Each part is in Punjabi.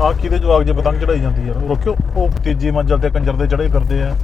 ਆ ਕਿਹਦੇ ਜਵਾਗ ਜੇ ਪਤੰਗ ਚੜਾਈ ਜਾਂਦੀ ਯਾਰ? ਰੁਕਿਓ। ਉਹ ਤੀਜੀ ਮੰਜ਼ਲ ਤੇ ਕੰਜਰ ਦੇ ਚੜੇ ਫਿਰਦੇ ਆ।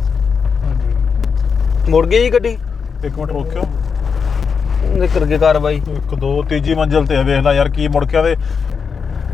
ਮੁੜ ਗਈ ਜੀ ਗੱਡੀ? ਇੱਕ ਮਿੰਟ ਰੁਕਿਓ। ਨਿਕਲ ਗਈ ਕਾਰਵਾਈ। ਇੱਕ ਦੋ ਤੀਜੀ ਮੰਜ਼ਲ ਤੇ ਆ, ਵੇਖ ਲੈ ਯਾਰ ਕੀ ਮੁੜ ਕੇ ਆਵੇ।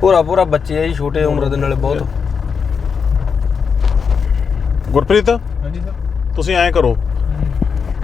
ਪੂਰਾ ਪੂਰਾ ਬੱਚੇ ਆ ਜੀ ਛੋਟੇ ਉਮਰ ਦੇ ਨਾਲੇ ਬਹੁਤ। ਗੁਰਪ੍ਰੀਤ ਹਾਂਜੀ ਸਰ। ਤੁਸੀਂ ਐਂ ਕਰੋ।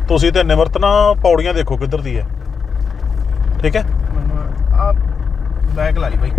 ਤੁਸੀਂ ਤੇ ਨਿਮਰਤ ਨਾ ਪੌੜੀਆਂ ਦੇਖੋ ਕਿੱਧਰ ਦੀ ਹੈ। ਠੀਕ ਹੈ? ਮੈਨੂੰ ਆ ਬੈਗ ਲਾ ਲਈ ਬਾਈ।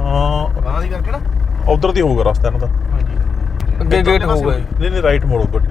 ਹਾਂ। ਬਾਹਾਂ ਦੀ ਕਰਕੇ ਨਾ? ਉਧਰ ਦੀ ਹੋਊਗਾ ਰਸਤਾ ਇਹਨਾਂ ਦਾ। ਹਾਂਜੀ ਅੱਗੇ ਗੇਟ ਹੋਊਗਾ ਜੀ ਨਹੀਂ ਨਹੀਂ ਰਾਈਟ ਮੋੜੋ ਗੱਡੀ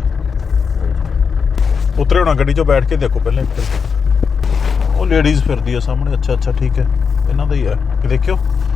ਉਤਰੇ ਹੋਣਾ ਗੱਡੀ 'ਚੋਂ ਬੈਠ ਕੇ ਦੇਖੋ ਪਹਿਲਾਂ ਇੱਧਰ। ਉਹ ਲੇਡੀਜ਼ ਫਿਰਦੀ ਆ ਸਾਹਮਣੇ। ਅੱਛਾ ਅੱਛਾ ਠੀਕ ਹੈ। ਇਹਨਾਂ ਦਾ ਹੀ ਹੈ ਇਹ ਦੇਖਿਓ।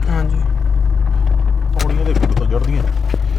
ਹਾਂਜੀ। ਪੌੜੀਆਂ ਦੇਖੋ ਕਿੱਥੋਂ ਚੜਦੀਆਂ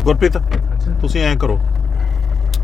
ਗੁਰਪ੍ਰੀਤ ਤੁਸੀਂ ਐਂ ਕਰੋ।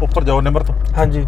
ਉੱਪਰ ਜਾਓ ਨਿਮਰਤ। ਹਾਂਜੀ।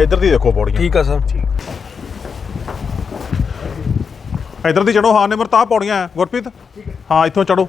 ਇੱਧਰ ਦੀ ਦੇਖੋ ਪੌੜੀਆਂ। ਠੀਕ ਆ ਸਰ। ਇੱਧਰ ਦੀ ਚੜੋ ਹਾਂ ਨਿਮਰਤ ਆਹ ਪੌੜੀਆਂ ਆ ਗੁਰਪ੍ਰੀਤ। ਹਾਂ ਇੱਥੋਂ ਚੜੋ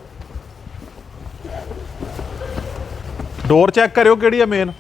ਡੋਰ ਚੈੱਕ ਕਰਿਓ ਕਿਹੜੀ ਆ ਮੇਨ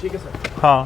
ਠੀਕ ਹੈ ਸਰ। ਹਾਂ।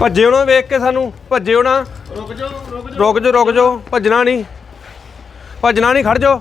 ਭੱਜਿਓ ਨਾ ਵੇਖ ਕੇ ਸਾਨੂੰ ਭੱਜਿਓ ਨਾ। ਰੁਕ ਜਾਓ ਰੁਕ ਜਾਓ। ਰੁਕ ਜਾਓ ਰੁਕ ਜਾਓ ਭੱਜਣਾ ਨਹੀਂ। ਭੱਜਣਾ ਨਹੀਂ ਖੜ ਜਾਓ।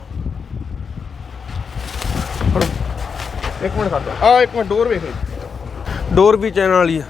ਇੱਕ ਮਿੰਟ ਖੜ ਜਾ ਆ ਇੱਕ ਮਿੰਟ ਡੋਰ ਵੇਖ ਡੋਰ ਵੀ ਚੈਨਲ ਵਾਲੀ ਆ।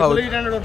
ਆਓ। ਖੁੱਲੀ ਰਹਿਣ ਡੋਰ?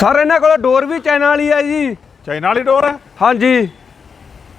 ਸਰ ਇਹਨਾਂ ਕੋਲ ਡੋਰ ਵੀ ਚੈਨਲ ਵਾਲੀ ਆ ਜੀ। ਚਾਈਨਾ ਵਾਲੀ ਡੋਰ ਹੈ ਹਾਂਜੀ।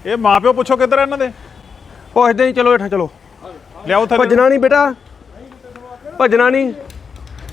ਇਹ ਮਾਪਿਓ ਪੁੱਛੋ ਕਿੱਧਰ ਆ ਇਹਨਾਂ ਦੇ? ਪੁੱਛਦੇ ਹੀ ਚਲੋ ਹੇਠਾਂ ਚਲੋ। ਲਿਆਓ ਥੱਲੇ। ਭੱਜਣਾ ਨਹੀਂ ਬੇਟਾ। ਭੱਜਣਾ ਨਹੀਂ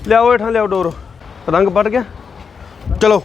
ਲਿਆਓ ਹੇਠਾਂ ਲਿਆਓ ਡੋਰ। ਪਤੰਗ ਪੜ ਗਿਆ। ਚਲੋ।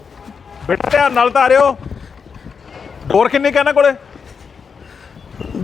ਬੇਟਾ ਧਿਆਨ ਨਾਲ ਤਾਰਿਓ ਡੋਰ ਕਿੰਨੀ ਕਹਿਣਾ ਕੋਲੇ?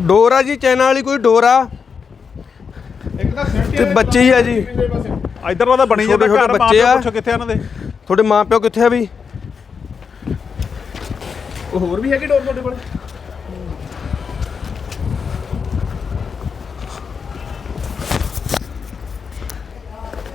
ਡੋਰ ਆ ਜੀ ਚੈਨਲ ਵਾਲੀ ਕੋਈ ਡੋਰ ਆ। ਇੱਕ ਤਾਂ ਸੇਫਟੀ ਤੇ ਬੱਚੇ ਹੀ ਆ ਜੀ। ਇੱਧਰ ਉਹਦਾ ਬਣੀ ਜਾਂਦਾ ਘਰ ਬੱਚੇ ਮਾਪਿਓ ਆ। ਪੁੱਛੋ ਕਿੱਥੇ ਆ ਇਹਨਾਂ ਦੇ। ਤੁਹਾਡੇ ਮਾਪਿਓ ਕਿੱਥੇ ਆ ਵੀ? ਉਹ ਹੋਰ ਵੀ ਹੈਗੀ ਡੋਰ ਤੁਹਾਡੇ ਕੋਲ?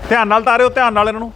ਧਿਆਨ ਨਾਲ ਤਾਰਿਓ ਧਿਆਨ ਨਾਲ ਇਹਨਾਂ ਨੂੰ।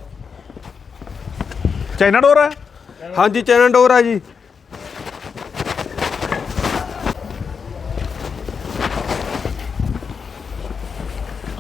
ਚਾਈਨਾ ਡੋਰ ਹੈ ਹਾਂਜੀ ਚੈਨਲ ਡੋਰ ਆ ਜੀ।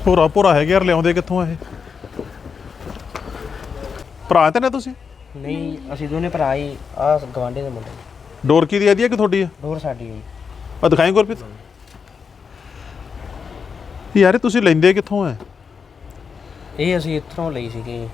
ਪੂਰਾ ਪੂਰਾ ਹੈਗੇ ਯਾਰ ਲਿਆਉਂਦੇ ਕਿੱਥੋਂ ਆ ਇਹ? ਭਰਾ ਤੇ ਨੇ ਤੁਸੀਂ? ਨਹੀਂ ਅਸੀਂ ਦੋਨੇ ਭਰਾ ਹੀ ਆ ਗਵਾਂਢੀ ਦੇ ਮੁੰਡੇ। ਡੋਰ ਕੀ ਦੀ ਆਦੀ ਹੈ ਕਿ ਤੁਹਾਡੀ ਹੈ ਡੋਰ ਸਾਡੀ ਹੋਈ ਆ ਦਿਖਾਈ ਗੁਰਪ੍ਰੀਤ। ਯਾਰ ਇਹ ਤੁਸੀਂ ਲੈਂਦੇ ਕਿੱਥੋਂ ਹੈ ਇਹ ਅਸੀਂ ਇੱਥੋਂ ਲਈ ਸੀਗੀ।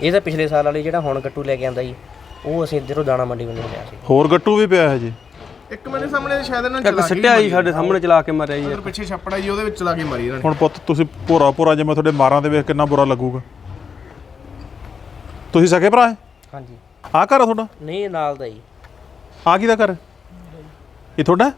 ਇਹ ਤਾਂ ਪਿਛਲੇ ਸਾਲ ਵਾਲੀ ਜਿਹੜਾ ਹੁਣ ਗੱਟੂ ਲੈ ਕੇ ਆਂਦਾ ਜੀ। ਉਹ ਅਸੀਂ ਇੱਧਰੋਂ ਦਾਣਾ ਮੰਡੀ ਵੱਲੋਂ ਲਿਆ ਸੀ। ਹੋਰ ਗੱਟੂ ਵੀ ਪਿਆ ਹੈ ਜੀ ਇੱਕ ਮੇਰੇ ਸਾਹਮਣੇ ਸ਼ਾਇਦ ਇਹਨਾਂ ਨੇ ਇੱਕ ਚਲਾ ਕੇ ਸਿੱਟਿਆ ਜੀ ਸਾਡੇ ਸਾਹਮਣੇ ਚਲਾ ਕੇ ਮਾਰਿਆ ਜੀ ਉਧਰ ਪਿੱਛੇ ਛੱਪੜਾ ਜੀ ਉਹਦੇ ਵਿੱਚ ਚਲਾ ਕੇ ਮਾਰੀ ਇਹਨਾਂ ਨੇ। ਹੁਣ ਪੁੱਤ ਤੁਸੀਂ ਪੂਰਾ ਪੂਰਾ ਜੇ ਮੈਂ ਤੁਹਾਡੇ ਮਾਰਾਂ ਦੇ ਵੇਖ ਕਿੰਨਾ ਬੁਰਾ ਲੱਗੂਗਾ। ਤੁਸੀਂ ਸਕੇ ਭਰਾ ਹੈ ਹਾਂਜੀ। ਆ ਘਰ ਆ ਤੁਹਾਡਾ? ਨਹੀਂ ਇਹ ਨਾਲ ਦਾ ਜੀ। ਆ ਕਿਹਦਾ ਘਰ? ਹੈ ਇਹ ਤੁਹਾਡਾ? ਹੈ?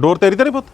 ਡੋਰ ਤੇਰੀ ਤਾਂ ਨਹੀਂ ਪੁੱਤ?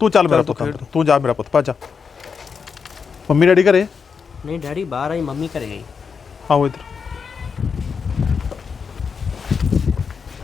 ਤੂੰ ਚੱਲ ਮੇਰਾ ਪੁੱਤ ਅੰਦਰ। ਤੂੰ ਜਾ ਮੇਰਾ ਪੁੱਤ ਭੱਜ ਜਾ। ਮੰਮੀ ਡੈਡੀ ਘਰੇ? ਨਹੀਂ ਡੈਡੀ ਬਾਹਰ ਆਈ ਮੰਮੀ ਘਰੇ ਗਈ ਆਓ ਇੱਧਰ।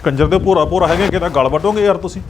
ਕੰਜਰ ਦੇ ਪੂਰਾ ਪੂਰਾ ਹੈਗੇ ਕਿਤਾ ਗਲ ਵੱਢੋਗੇ ਯਾਰ ਤੁਸੀਂ?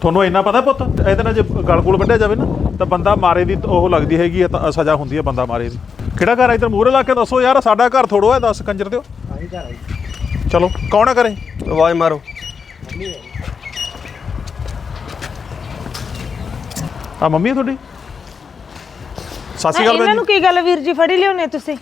ਤੁਹਾਨੂੰ ਇੰਨਾ ਪਤਾ ਪੁੱਤ? ਇਹਦੇ ਨਾਲ ਜੇ ਗਲ ਗੁਲ ਵੱਢਿਆ ਜਾਵੇ ਨਾ ਤਾਂ ਬੰਦਾ ਮਾਰੇ ਦੀ ਉਹ ਲੱਗਦੀ ਹੈਗੀ ਤਾਂ ਸਜ਼ਾ ਹੁੰਦੀ ਹੈ ਬੰਦਾ ਮਾਰੇ ਦੀ। ਕਿਹੜਾ ਘਰ ਇੱਧਰ? ਮੂਹਰੇ ਲਾ ਕੇ ਦੱਸੋ ਯਾਰ ਸਾਡਾ ਘਰ ਥੋੜੋ ਹੈ ਦੱਸ ਕੰਜਰ ਦਿਓ। ਆਹੀ ਘਰ ਆਈ ਚਲੋ ਕੌਣ ਹੈ ਘਰੇ? ਆਵਾਜ਼ ਮਾਰੋ। ਆ ਮੰਮੀ ਹੈ ਤੁਹਾਡੀ? ਸਤਿ ਸ਼੍ਰੀ ਅਕਾਲ ਇਹਨਾਂ ਨੂੰ ਕੀ ਗੱਲ ਵੀਰ ਜੀ ਫੜੀ ਲਿਆਉਨੇ ਤੁਸੀਂ?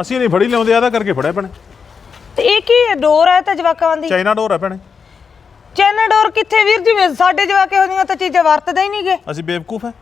ਅਸੀਂ ਨਹੀਂ ਫੜੀ ਲਿਆਉਂਦੇ ਆਦਾ ਕਰਕੇ ਫੜਿਆ ਭੈਣੇ। ਤੇ ਇਹ ਕੀ ਹੈ? ਡੋਰ ਹੈ ਤਾਂ ਜਵਾਕਾਂ ਦੀ? ਚਾਈਨਾ ਡੋਰ ਹੈ ਭੈਣੇ। ਚੈਨ ਡੋਰ ਕਿੱਥੇ ਵੀਰ ਜੀ? ਸਾਡੇ ਜਵਾਕੇ ਹੁੰਦੀਆਂ ਤਾਂ ਚੀਜ਼ਾਂ ਵਰਤਦੇ ਹੀ ਨਹੀਂਗੇ। ਅਸੀਂ ਬੇਵਕੂਫ ਹੈ।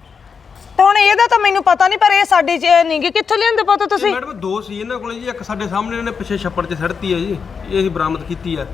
ਤਾਂ ਹੁਣ ਇਹਦਾ ਤਾਂ ਮੈਨੂੰ ਪਤਾ ਨਹੀਂ ਪਰ ਇਹ ਸਾਡੇ ਚ ਨਹੀਂਗੇ। ਕਿੱਥੋਂ ਲਿਆਂਦੇ ਪਤਾ ਤੁਸੀਂ? ਮੈਡਮ ਦੋ ਸੀ ਇਹਨਾਂ ਕੋਲੇ ਜੀ ਇੱਕ ਸਾਡੇ ਸਾਹਮਣੇ ਇਹਨੇ ਪਿੱਛੇ ਛੱਪੜ 'ਚ ਸੜਤੀ ਆ ਜੀ। ਇਹ ਅਸੀਂ ਬਰਾਮਦ ਕੀਤੀ ਆ।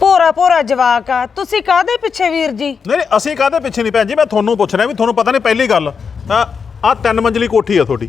ਭੋਰਾ ਭੋਰਾ ਜਵਾਕ ਆ। ਤੁਸੀਂ ਕਾਹਦੇ ਪਿੱਛੇ ਵੀਰ ਜੀ? ਨਹੀਂ ਨਹੀਂ ਅਸੀਂ ਕਾਹਦੇ ਪਿੱਛੇ ਨਹੀਂ ਭੈਣ ਜੀ? ਮੈਂ ਤੁਹਾਨੂੰ ਪੁੱਛ ਰਿਹਾ ਵੀ ਤੁਹਾਨੂੰ ਪਤਾ ਨਹੀਂ ਪਹਿਲੀ ਗੱਲ ਤਾਂ ਆ ਤਿੰਨ ਮੰਜ਼ਲੀ ਕੋਠੀ ਆ ਤੁਹਾਡੀ।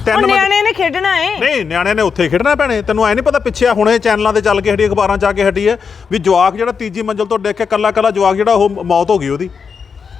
ਤਿੰਨ ਮੰਜ਼ਲੀ ਨਿਆਣੇ ਨੇ ਖੇਡਣਾ ਏ। ਨਹੀਂ ਨਿਆਣਿਆਂ ਨੇ ਉੱਥੇ ਖੇਡਣਾ ਭੈਣੇ ਤੈਨੂੰ ਐ ਨਹੀਂ ਪਤਾ ਪਿੱਛੇ ਆ ਹੁਣੇ ਚੈਨਲਾਂ ਤੇ ਚੱਲ ਕੇ ਹਟੀ ਅਖਬਾਰਾਂ 'ਚ ਆ ਕੇ ਹਟੀ ਹੈ ਵੀ ਜਵਾਕ ਜਿਹੜਾ ਤੀਜੀ ਮੰਜ਼ਲ ਤੋਂ ਡਿੱਗ ਕੇ ਕੱਲਾ ਕੱਲਾ ਜਵਾਕ ਜਿਹੜਾ ਉਹ ਮੌਤ ਹੋ ਗਈ ਉਹਦੀ।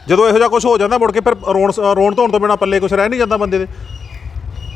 ਜਦੋਂ ਇਹੋ ਜਿਹਾ ਕੁਝ ਹੋ ਜਾਂਦਾ ਮੁੜ ਕੇ ਫਿਰ ਰੋਣ ਰੋਣ ਧੋਣ ਤੋਂ ਬਿਨਾ ਪੱਲੇ ਕੁਝ ਰਹਿ ਨਹੀਂ ਜਾਂਦਾ ਬੰਦੇ ਦੇ।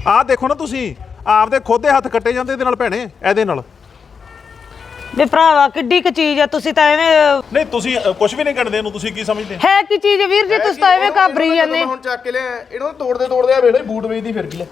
ਆਹ ਦੇਖੋ ਨਾ ਤੁਸੀਂ ਆਪਦੇ ਖੋਦੇ ਹੱਥ ਕੱਟੇ ਜਾਂਦੇ ਇਹਦੇ ਨਾਲ ਭੈਣੇ ਇਹਦੇ ਨਾਲ। ਵੇ ਭਰਾਵਾ ਕਿੱਡੀ ਕੁ ਚੀਜ਼ ਆ ਤੁਸੀਂ ਤਾਂ ਐਵੇਂ ਅਹ, ਨਹੀਂ ਤੁਸੀਂ ਕੁਝ ਵੀ ਨਹੀਂ ਕਰਦੇ ਇਹਨੂੰ ਤੁਸੀਂ ਕੀ ਸਮਝਦੇ? ਹੈ ਕੀ ਚੀਜ਼ ਵੀਰ ਜੀ ਤੁਸੀਂ ਤਾਂ ਐਵੇਂ ਘਾਬਰੀ ਜਾਂਦੇ ਹੁਣ ਚੱਕ ਕੇ ਲਿਆ ਇਹਨਾਂ ਨੂੰ ਤੋੜਦੇ ਤੋੜਦੇ ਆ ਵੇਖ ਲੈ ਬੂਟ ਵੇਚਦੀ ਫਿਰ ਗਈ ਲੈ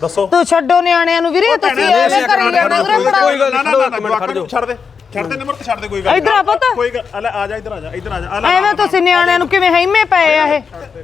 ਦੱਸੋ। ਤੂੰ ਛੱਡੋ ਨਿਆਣਿਆਂ ਨੂੰ ਵੀਰੇ ਤੁਸੀਂ ਐਵੇਂ ਕਰੀ ਜਾਣਾ ਉਰੇ ਕੋਈ ਗੱਲ ਨਾ ਨਾ ਨਾ ਜਵਾਕਾਂ ਨੂੰ ਛੱਡ ਦੇ ਛੱਡ ਦੇ ਨਿਮਰਤ ਛੱਡ ਦੇ ਕੋਈ ਗੱਲ। ਇੱਧਰ ਆ ਪੁੱਤ। ਕੋਈ ਗੱਲ ਲੈ, ਆ ਜਾ ਇੱਧਰ ਆ ਜਾ ਇੱਧਰ ਆ ਜਾ ਆ ਲੈ, ਐਵੇਂ ਤੁਸੀਂ ਨਿਆਣਿਆਂ ਨੂੰ ਕਿਵੇਂ ਹੈਮੇ ਪਏ ਆ ਇਹ?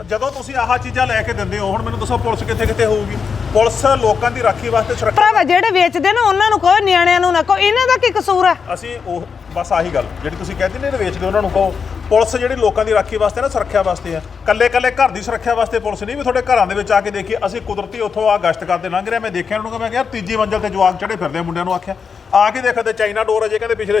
ਜਦੋਂ ਤੁਸੀਂ ਆਹ ਚੀਜ਼ਾਂ ਲੈ ਕੇ ਦਿੰਦੇ ਹੋ ਹੁਣ ਮੈਨੂੰ ਦੱਸੋ ਪੁਲਿਸ ਕਿੱਥੇ ਕਿੱਥੇ ਹੋਊਗੀ? ਪੁਲਿਸ ਲੋਕਾਂ ਦੀ ਰਾਖੀ ਵਾਸਤੇ ਸੁਰੱਖਿਆ ਭਰਾਵਾ ਜਿਹੜੇ ਵੇਚਦੇ ਨਾ ਉਹਨਾਂ ਨੂੰ ਕਹੋ ਨਿਆਣਿਆਂ ਨੂੰ ਨਾ ਕਹੋ। ਇਹਨਾਂ ਦਾ ਕੀ ਕਸੂਰ ਆ ਅਸੀਂ ਉਹ ਬਸ ਆਹੀ ਗੱਲ ਜਿਹੜੀ ਤੁਸੀਂ ਕਹਿੰਦੇ ਨੇ ਵੇਚਦੇ ਉਹਨਾਂ ਨੂੰ ਕਹੋ। ਪੁਲਿਸ ਜਿਹੜੀ ਲੋਕਾਂ ਦੀ ਰਾਖੀ ਵਾਸਤੇ ਨਾ ਸੁਰੱਖਿਆ ਵਾਸਤੇ ਆ। ਕੱਲੇ ਕੱਲੇ ਘਰ ਦੀ ਸੁਰੱਖਿਆ ਵਾਸਤੇ ਪੁਲਿਸ ਨਹੀਂ ਵੀ ਤੁਹਾਡੇ ਘਰਾਂ ਦੇ ਵਿੱਚ ਆ ਕੇ ਦੇਖੀ ਅਸੀਂ ਕੁਦਰਤੀ ਉੱਥੋਂ ਆ ਗਸ਼ਤ ਕਰਦੇ ਲੰਘ ਰਿਹਾ ਮੈਂ ਦੇਖਿਆ ਉਹਨੂੰ ਮੈਂ ਕਿਹਾ ਯਾਰ ਤੀਜੀ ਮੰਜ਼ਲ ਤੇ ਜਵਾਕ ਚੜੇ ਫਿਰਦੇ ਆ ਮੁੰਡਿਆਂ ਨੂੰ ਆਖਿਆ। ਆ ਕੇ ਦੇਖਦੇ ਚਾਈਨਾ ਡੋਰ ਅਜੇ ਕਹਿੰਦੇ ਪਿਛਲੇ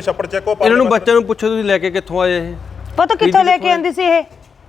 ਛੱਪੜ ਚੱਕੋ ਇਹਨਾਂ ਨੂੰ ਬੱਚਿਆਂ ਨੂੰ ਪੁੱਛੋ ਤੁਸੀਂ ਲੈ ਕੇ ਕਿੱਥੋਂ ਆਏ ਇਹ? ਪਤਾ ਕਿੱਥੋਂ ਲੈ ਕੇ ਆਂਦੀ ਸੀ ਇਹ?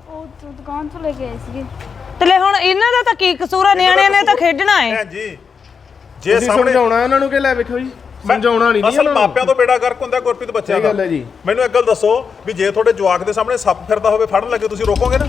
ਉਹ ਤੋਂ ਦੁਕਾਨ ਤੋਂ ਲੈ ਕੇ ਆਏ ਸੀਗੇ। ਤੇ ਲੈ ਹੁਣ ਇਹਨਾਂ ਦਾ ਤਾਂ ਕੀ ਕਸੂਰ ਆ? ਨਿਆਣਿਆਂ ਨੇ ਤਾਂ ਖੇਡਣਾ ਹੈ ਭੈਣ ਜੀ ਜੇ ਤੁਸੀਂ ਸਾਹਮਣੇ ਸਮਝਾਉਣਾ ਇਹਨਾਂ ਨੂੰ ਕਿ ਲੈ ਬੈਠੋ ਜੀ। ਸਮਝਾਉਣਾ ਨਹੀਂ ਅਸਲ ਮਾਪਿਆਂ ਤੋਂ ਬੇੜਾ ਗਰਕ ਹੁੰਦਾ ਗੁਰਪ੍ਰੀਤ ਬੱਚਿਆਂ ਦਾ। ਗੱਲ ਹੈ ਜੀ। ਮੈਨੂੰ ਇੱਕ ਗੱਲ ਦੱਸੋ ਵੀ ਜੇ ਤੁਹਾਡੇ ਜਵਾਕ ਦੇ ਸਾਹਮਣੇ ਸੱਪ ਫਿਰਦਾ ਹੋਵੇ ਫੜਨ ਲੱਗੇ ਤੁਸੀਂ ਰੋਕੋਗੇ ਨਾ?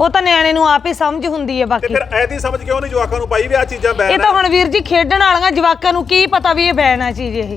ਉਹ ਤਾਂ ਨਿਆਣੇ ਨੂੰ ਆਪ ਹੀ ਸਮਝ ਹੁੰਦੀ ਹੈ ਤੇ ਬਾਕੀ ਫਿਰ ਐਦੀ ਸਮਝ ਕਿਉਂ ਨਹੀਂ ਜਵਾਕਾਂ ਨੂੰ ਪਾਈ ਵੀ ਆ ਚੀਜ਼ਾਂ ਇਹ ਬੈਨ ਤਾਂ ਹੁਣ ਵੀਰ ਜੀ ਖੇਡਣ ਵਾਲੀਆਂ ਜਵਾਕਾਂ ਨੂੰ ਕੀ ਪਤਾ ਵੀ ਇਹ ਬੈਨ ਆ ਚੀਜ਼ ਇਹ।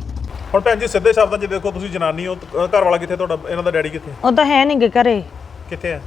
ਹੁਣ ਭੈਣ ਜੀ ਸਿੱਧੇ ਸ਼ਬਦਾਂ 'ਚ ਦੇਖੋ ਤੁਸੀਂ ਜਨਾਨੀ ਹੋ ਘਰ ਵਾਲਾ ਕਿੱਥੇ ਤੁਹਾਡਾ ਇਹਨਾਂ ਦਾ ਡੈਡੀ ਕਿੱਥੇ? ਉਹ ਤਾਂ ਹੈ ਨਹੀਂਗੇ ਘਰੇ। ਕਿੱਥੇ ਹੈ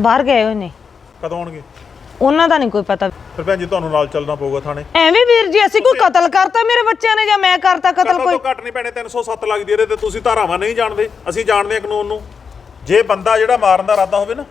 ਬਾਹਰ ਗਏ ਹੋਏ ਨੇ। ਕਦੋਂ ਆਉਣਗੇ? ਉਹਨਾਂ ਦਾ ਨਹੀਂ ਕੋਈ ਪਤਾ। ਫਿਰ ਭੈਣ ਜੀ ਤੁਹਾਨੂੰ ਨਾਲ ਚੱਲਣਾ ਪਊਗਾ ਥਾਣੇ। ਐਵੇਂ ਵੀਰ ਜੀ ਅਸੀਂ ਕੋਈ ਕਤਲ ਕਰਤਾ ਮੇਰੇ ਬੱਚਿਆਂ ਨੇ ਜਾਂ ਮੈਂ ਕਰਤਾ ਕਤਲ ਕਤਲ ਕੋਈ? ਤੋਂ ਘੱਟ ਨਹੀਂ ਪੈਣੇ 307 ਲੱਗਦੀ ਇਹਦੇ ਤੇ ਤੁਸੀਂ ਧਾਰਾਵਾਂ ਨਹੀਂ ਜਾਣਦੇ। ਅਸੀਂ ਜਾਣਦੇ ਹਾਂ ਕਾਨੂੰਨ ਨੂੰ। ਜੇ ਬੰਦਾ ਜਿਹੜਾ ਮਾਰਨ ਦਾ ਇਰਾਦਾ ਹੋਵੇ ਨਾ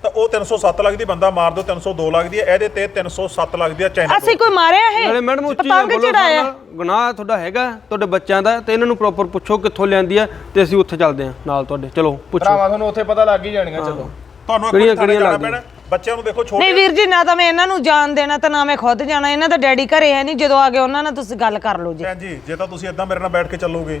ਤਾਂ ਉਹ 307 ਲੱਗਦੀ ਬੰਦਾ ਮਾਰ ਦੋ 302 ਲੱਗਦੀ ਹੈ ਇਹਦੇ ਤੇ 307 ਲੱਗਦੀ ਹੈ ਚਾਈਨਾ ਅਸੀਂ ਕੋਈ ਮਾਰਿਆ ਇਹ? ਨਾਲੇ ਮੈਡਮ ਉੱਚੀ ਨਾ ਪਤੰਗ ਬੋਲੋ ਚੜਾਇਆ ਗੁਨਾਹ ਤੁਹਾਡਾ ਹੈਗਾ ਤੁਹਾਡੇ ਬੱਚਿਆਂ ਦਾ ਤੇ ਇਹਨਾਂ ਨੂੰ ਪ੍ਰੋਪਰ ਪੁੱਛੋ ਕਿੱਥੋਂ ਲਿਆਂਦੀ ਆ ਤੇ ਅਸੀਂ ਉੱਥੇ ਚੱਲਦੇ ਹਾਂ ਨਾਲ ਤੁਹਾਡੇ। ਚਲੋ ਪੁੱਛੋ। ਭਰਾਵਾ ਤੁਹਾਨੂੰ ਉੱਥੇ ਪਤਾ ਲੱਗ ਹੀ ਜਾਣੀਆਂ ਚਲੋ। ਤੁਹਾਨੂੰ ਕਿਹੜੀਆਂ- ਕਿਹੜੀਆਂ ਲੱਗਦੀਆਂ? ਬੱਚਿਆਂ ਨੂੰ ਦੇਖੋ ਛੋਟੇ ਨਹੀਂ ਵੀਰ ਜੀ ਨਾ ਤਾਂ ਮੈਂ ਇਹਨਾਂ ਨੂੰ ਜਾਣ ਦੇਣਾ ਤੇ ਨਾ ਮੈਂ ਖੁਦ ਜਾਣਾ। ਇਹਨਾਂ ਦਾ ਡੈਡੀ ਘਰੇ ਹੈ ਨਹੀਂ ਜਦੋਂ ਆ ਗਏ ਉਹਨਾਂ ਨਾਲ ਤੁਸੀਂ ਗੱਲ ਕਰ ਲਓ ਜੀ। ਭੈਣ ਜੀ ਜੇ ਤਾਂ ਤੁਸੀਂ ਇਦਾਂ ਮੇਰੇ ਨਾਲ ਬੈਠ ਕੇ ਚੱਲੋਗੇ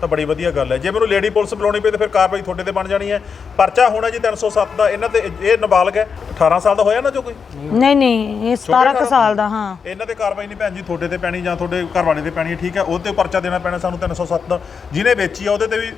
ਤਾਂ ਬੜੀ ਵਧੀਆ ਗੱਲ ਹੈ। ਜੇ ਮੈਨੂੰ ਲੇਡੀ ਪੁਲਿਸ ਬੁਲਾਉਣੀ ਪਈ ਤਾਂ ਫਿਰ ਕਾਰਵਾਈ ਤੁਹਾਡੇ ਤੇ ਬਣ ਜਾਣੀ ਹੈ। ਪਰਚਾ ਹੋਣਾ ਜੀ 307 ਦਾ ਇਹਨਾਂ ਤੇ ਇਹ ਨਾਬਾਲਗ ਹੈ। 18 ਸਾਲ ਦਾ ਹੋਇਆ ਨਾ ਜੋ ਕੋਈ? ਨਹੀਂ ਨਹੀਂ ਇਹ 17 ਕੁ ਸਾਲ ਦਾ ਹਾਂ। ਇਹਨਾਂ ਤੇ ਕਾਰਵਾਈ ਨਹੀਂ ਭੈਣ ਜੀ ਤੁਹਾਡੇ ਤੇ ਪੈਣੀ ਜਾਂ ਤੁਹਾਡੇ ਘਰ ਵਾਲੇ ਤੇ ਪੈਣੀ ਹੈ, ਠੀਕ ਹੈ? ਉਹਦੇ ਤੇ ਪਰਚਾ ਦੇਣਾ ਪੈਣਾ ਸਾਨੂੰ 307 ਦਾ। ਜਿਹਨੇ ਵੇਚੀ ਆ ਉਹਦੇ ਤੇ ਵੀ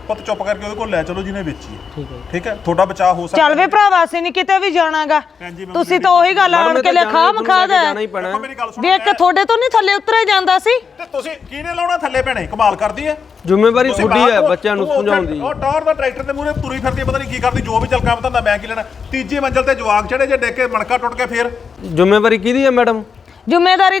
ਪੁੱਤ ਚੁੱਪ ਕਰਕੇ ਉਹਦੇ ਕੋਲ ਲੈ ਚਲੋ ਜਿਹਨੇ ਵੇਚੀ ਹੈ। ਠੀਕ ਹੈ। ਠੀਕ ਹੈ? ਤੁਹਾਡਾ ਬਚਾਅ ਹੋ ਸਕਦਾ ਚੱਲ ਵੇ ਭਰਾਵਾ ਅਸੀਂ ਨਹੀਂ ਕਿਤੇ ਵੀ ਜਾਣਾਗਾ। ਮੈਂ ਤੁਸੀਂ ਤਾਂ ਉਹੀ ਗੱਲ ਆਣ ਕੇ ਲਿਖਾ ਮਖਾ ਦਾ। ਜਾਣਾ ਹੀ ਪੈਣਾ। ਦੇਖੋ ਮੇਰੀ ਗੱਲ ਸੁਣੋ ਵੇਖ ਤੁਹਾਡੇ ਤੋਂ ਨਹੀਂ ਥੱਲੇ ਉਤਰਿਆ ਜਾਂਦਾ ਸੀ। ਤੇ ਤੁਸੀਂ ਕਿਹਨੇ ਲਾਉਣਾ ਥੱਲੇ ਭੈਣੇ? ਕਮਾਲ ਕਰਦੀ ਹੈ। ਜ਼ਿੰਮੇਵਾਰੀ ਤੁਸੀਂ ਤੁਹਾਡੀ ਹੈ ਬਾਹਰ ਬੱਚਿਆਂ ਨੂੰ ਤੂੰ ਉੱਥੇ- ਸਮਝਾਉਣ ਦੀ। ਉਹ ਟੌਰ ਦਾ ਟਰੈਕਟਰ ਦੇ ਮੂਹਰੇ ਤੁਰੀ ਫਿਰਦੀ ਹੈ, ਪਤਾ ਨਹੀਂ ਕੀ ਕਰਦੀ ਜੋ ਵੀ ਚੱਲ ਕੰਮ ਧੰਦਾ ਮੈਂ ਕੀ ਲੈਣਾ। ਤੀਜੀ ਮੰਜ਼ਲ ਤੇ ਜਵਾਕ ਚੜੇ ਜੇ ਡੇਕ ਮਣਕਾ ਟੁੱਟ ਕੇ ਫੇਰ? ਜ਼ਿੰਮੇਵਾਰੀ ਕਿਹਦੀ ਹੈ ਮੈਡਮ? ਜ਼ਿੰਮੇਵਾਰੀ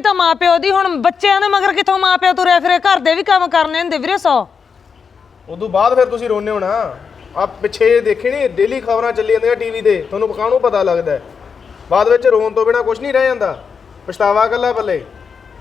ਤਾਂ ਮਾਪਿਓ ਦੀ ਹੁਣ ਬੱਚਿਆਂ ਦੇ ਮਗਰ ਕਿੱਥੋਂ ਮਾਪਿਓ ਤੁਰੇ ਫਿਰੇ ਘਰ ਦੇ ਵੀ ਕੰਮ ਕਰਨੇ ਹੁੰਦੇ ਵੀਰੇ ਸੌ। ਉਦੋਂ ਬਾਅਦ ਫਿਰ ਤੁਸੀਂ ਰੋਣੇ ਹੋਣਾ ਆ ਪਿੱਛੇ ਦੇਖੇ ਨਹੀਂ ਡੇਲੀ ਖਬਰਾਂ ਚੱਲੀ ਜਾਂਦੀਆਂ ਟੀਵੀ ਤੇ ਤੁਹਾਨੂੰ ਕਾਹਨੂੰ ਪਤਾ ਲੱਗਦਾ। ਹੈ। ਬਾਅਦ ਵਿੱਚ ਰੋਣ ਤੋਂ ਬਿਨਾ ਕੁਝ ਨਹੀਂ ਰਹਿ ਜਾਂਦਾ। ਪਛਤਾਵਾ ਕੱਲਾ ਬੱਲੇ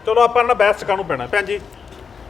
ਚਲੋ ਆਪਾਂ ਨਾ ਬੈਸਟ ਕਾਨੂੰ ਪੈਣਾ ਭੈਣ ਜੀ।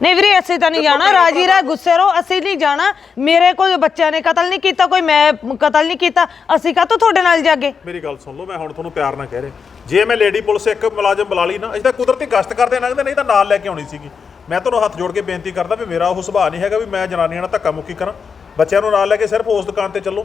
ਨਹੀਂ ਵੀਰੇ ਅਸੀਂ ਤਾਂ ਨਹੀਂ ਜਾਣਾ। ਰਾਜੀ ਰਹਿ ਗੁੱਸੇ ਰਹੋ ਅਸੀਂ ਨਹੀਂ ਜਾਣਾ। ਮੇਰੇ ਕੋਈ ਬੱਚਿਆਂ ਨੇ ਕਤਲ ਨਹੀਂ ਕੀਤਾ ਕੋਈ ਮੈਂ ਕਤਲ ਨਹੀਂ ਕੀਤਾ। ਅਸੀਂ ਕਾਹਤੋਂ ਤੁਹਾਡੇ ਨਾਲ ਜਾਗੇ? ਮੇਰੀ ਗੱਲ ਸੁਣ ਲਓ ਮੈਂ ਹੁਣ ਤੁਹਾਨੂੰ ਪਿਆਰ ਨਾਲ ਕਹਿ ਰਿਹਾ। ਜੇ ਮੈਂ ਲੇਡੀ ਪੁਲਿਸ ਇੱਕ ਮੁਲਾਜ਼ਮ ਬੁਲਾ ਲਈ ਨਾ ਅਸੀਂ ਤਾਂ ਕੁਦਰਤੀ ਗਸ਼ਤ ਕਰਦੇ ਲੰਘਦੇ ਨਹੀਂ ਤਾਂ ਨਾਲ ਲੈ ਕੇ ਆਉਣੀ ਸੀਗੀ। ਮੈਂ ਤੁਹਾਨੂੰ ਹੱਥ ਜੋੜ ਕੇ ਬੇਨਤੀ ਕਰਦਾ ਵੀ ਮੇਰਾ ਉਹ ਸੁਭਾਅ ਨਹੀਂ ਹੈਗਾ ਵੀ ਮੈਂ ਜਨਾਨੀਆਂ ਨਾਲ ਧੱਕਾ ਮੁੱਕੀ ਕਰਾਂ। ਬੱਚਿਆਂ ਨੂੰ ਨਾਲ ਲੈ ਕੇ ਸਿਰਫ ਉਸ ਦੁਕਾਨ ਤੇ ਚੱਲੋ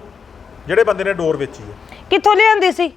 ਜਿਹੜੇ ਬੰਦੇ ਨੇ ਡੋਰ ਵੇਚੀ ਹੈ। ਕਿੱਥੋਂ ਲਿਆਂਦੀ ਸੀ?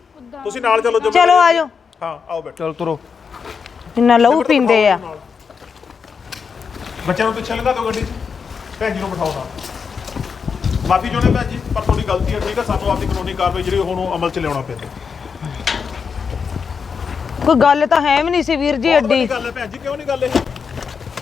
ਤੁਸੀਂ ਨਾਲ ਚੱਲੋ ਜੋ ਚਲੋ ਆਜੋ। ਹਾਂ ਆਓ ਬੈਠੋ। ਚਲ ਤੁਰੋ। ਜਿੰਨਾ ਲਹੂ ਪੀਂਦੇ ਆ। ਬੱਚਿਆਂ ਨੂੰ ਪਿੱਛੇ ਲਗਾ ਦਿਓ ਗੱਡੀ 'ਚ। ਭੈਣ ਜੀ ਨੂੰ ਬਿਠਾਓ ਨਾਲ। ਮਾਫੀ ਚਾਹੁੰਦੇ ਭੈਣ ਜੀ ਪਰ ਤੁਹਾਡੀ ਗਲਤੀ ਹੈ ਠੀਕ ਹੈ? ਸਾਨੂੰ ਆਪਦੀ ਕਾਨੂੰਨੀ ਕਾਰਵਾਈ ਜਿਹੜੀ ਹੁਣ ਉਹ ਅਮਲ 'ਚ ਲਿਆਉਣਾ ਪੈਂਦਾ। ਕੋਈ ਗੱਲ ਤਾਂ ਹੈ ਵੀ ਨਹੀਂ ਸੀ ਵੀਰ ਜੀ ਬਹੁਤ ਗੱਲ ਹੈ ਭੈਣ ਜੀ ਕਿਉਂ ਨਹੀਂ ਗੱਲ ਇਹ?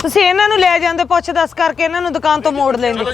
ਤੁਸੀਂ ਇਹਨਾਂ ਨੂੰ ਲੈ ਜਾਂਦੇ ਪੁੱਛ ਦੱਸ ਕਰਕੇ ਇਹਨਾਂ ਨੂੰ ਦੁਕਾਨ ਤੋਂ ਮੋੜ ਲੈਂਦੇ।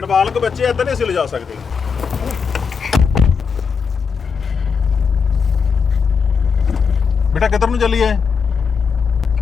ਨਾਬਾਲਗ ਬੱਚੇ ਇਦਾਂ ਨਹੀਂ ਅਸੀਂ ਲਿਜਾ ਸਕਦੇ। ਬੇਟਾ ਕਿੱਧਰ ਨੂੰ ਚੱਲੀਏ?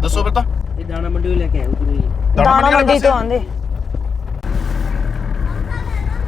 ਦੱਸੋ ਫਿਰ ਤਾਂ ਇਹ ਦਾਣਾ ਮੰਡੀ ਲੈ ਕੇ ਆਇਆ ਹੀ। ਦਾਣਾ ਮੰਡੀ ਤੋਂ ਆਂਦੇ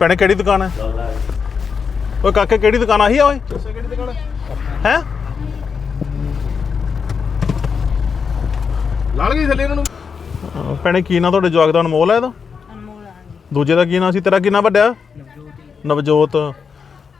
ਭੈਣੇ ਕਿਹੜੀ ਦੁਕਾਨ ਹੈ ਓਏ ਕਾਕੇ ਕਿਹੜੀ ਦੁਕਾਨ ਆਹੀ ਆ ਓਏ। ਕਿਹੜੀ ਦੁਕਾਨ ਹੈ? ਲਾਲ ਗਈ ਥੱਲੇ ਇਹਨਾਂ ਨੂੰ। ਹੈ ਭੈਣੇ ਕੀ ਨਾਂ ਤੁਹਾਡੇ? ਜਵਾਕ ਦਾ ਅਨਮੋਲ ਹੈ ਇਹਦਾ? ਦੂਜੇ ਦਾ ਕੀ ਨਾਂ ਸੀ? ਤੇਰਾ ਕੀ ਨਾਂ ਵੱਡਿਆ ਨਵਜੋਤ।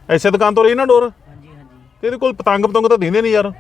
ਐਸੇ ਦੁਕਾਨ ਤੋਂ ਲਈ ਨਾ ਡੋਰ? ਹਾਂਜੀ ਹਾਂਜੀ। ਇਹਦੇ ਕੋਲ ਪਤੰਗ ਪਤੰਗ ਤਾਂ ਦਿੰਦੇ ਨਹੀਂ ਯਾਰ।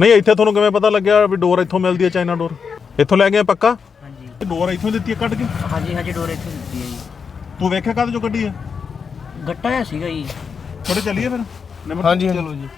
ਨਹੀਂ ਇੱਥੇ ਤੁਹਾਨੂੰ ਕਿਵੇਂ ਪਤਾ ਲੱਗਿਆ ਵੀ ਡੋਰ ਇੱਥੋਂ ਮਿਲਦੀ ਹੈ ਚਾਈਨਾ ਡੋਰ? ਇੱਥੋਂ ਲੈ ਗਏ ਆ ਪੱਕਾ? ਹਾਂਜੀ। ਇਹ ਡੋਰ ਇੱਥੋਂ ਹੀ ਦਿੱਤੀ ਹੈ ਕੱਢ ਕੇ? ਹਾਂਜੀ ਹਾਂਜੀ ਡੋਰੇ ਇੱਥੇ ਦਿੱਤੀ ਹੈ ਜੀ। ਤੂੰ ਵੇਖਿਆ ਕਦ ਜੋ ਕੱਢੀ ਹੈ? ਗੱਟਾ ਜਿਹਾ ਸੀਗਾ ਜੀ। ਥੋੜੇ ਚੱਲੀਏ ਫਿਰ? ਹਾਂਜੀ। ਚਲੋ ਜੀ।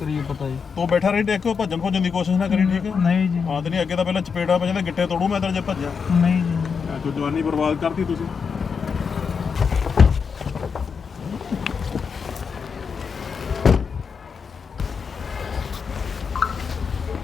ਕਰੀਏ ਪਤਾ ਜੀ। ਤੂੰ ਬੈਠਾ ਰਹੀ ਦੇਖੋ ਭੱਜਣ ਭੁੱਜਣ ਦੀ ਕੋਸ਼ਿਸ਼ ਨਾ ਕਰੀ ਠੀਕ ਹੈ? ਨਹੀਂ ਜੀ। ਤੇ ਨਹੀਂ ਅੱਗੇ ਤਾਂ ਪਹਿਲਾਂ ਚਪੇੜਾ ਵੱਜਦਾ ਗਿੱਟੇ ਤੋੜੂ ਮੈਂ ਤੇਰੇ ਜੇ ਭੱਜਿਆ। ਨਹੀਂ ਜੀ। ਤੂੰ ਜਵਾਨੀ ਬਰਬਾਦ ਕਰਤੀ ਤੁਸੀਂ।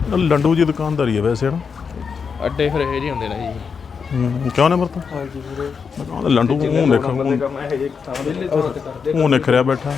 ਇਹ ਲੰਡੂ ਜੀ ਦੁਕਾਨਦਾਰੀ ਹੈ ਵੈਸੇ ਨਾ। ਅੱਡੇ ਫਿਰ ਇਹ ਜੀ ਹੁੰਦੇ ਨੇ ਜੀ। ਹੂੰ, ਕਿਉਂ ਨੇ ਮਰਤਾ? ਹਾਂਜੀ ਵੀਰੇ। ਦੁਕਾਨ ਲੰਡੂ ਮੂੰਹ ਦੇਖ ਮੂੰਹ ਨਿਖ ਰਿਹਾ ਬੈਠਾ।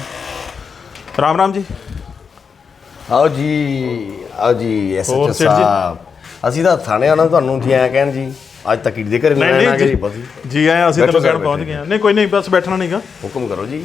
ਰਾਮ ਰਾਮ ਜੀ। ਆਓ ਜੀ ਆਓ ਜੀ ਐਸਐਚਓ ਹੋਰ ਸਿਰ ਜੀ? ਸਾਹਿਬ। ਅਸੀਂ ਤਾਂ ਥਾਣੇ ਆਣਾ ਤੁਹਾਨੂੰ ਜੀ ਐਂ ਕਹਿਣ ਜੀ। ਅੱਜ ਤੱਕ ਦੇ ਘਰੇ ਨਹੀਂ ਨਹੀਂ ਜੀ ਜੀ। ਬਸ ਜੀ। ਆਏ ਅਸੀਂ ਬੈਠੋ ਤੈਨੂੰ ਸਰ, ਪਹੁੰਚ ਬੈਠੋ। ਗਏ ਹਾਂ। ਨਹੀਂ ਕੋਈ ਨਹੀਂ ਬਸ ਬੈਠਣਾ ਨਹੀਂਗਾ ਹੁਕਮ ਕਰੋ ਜੀ।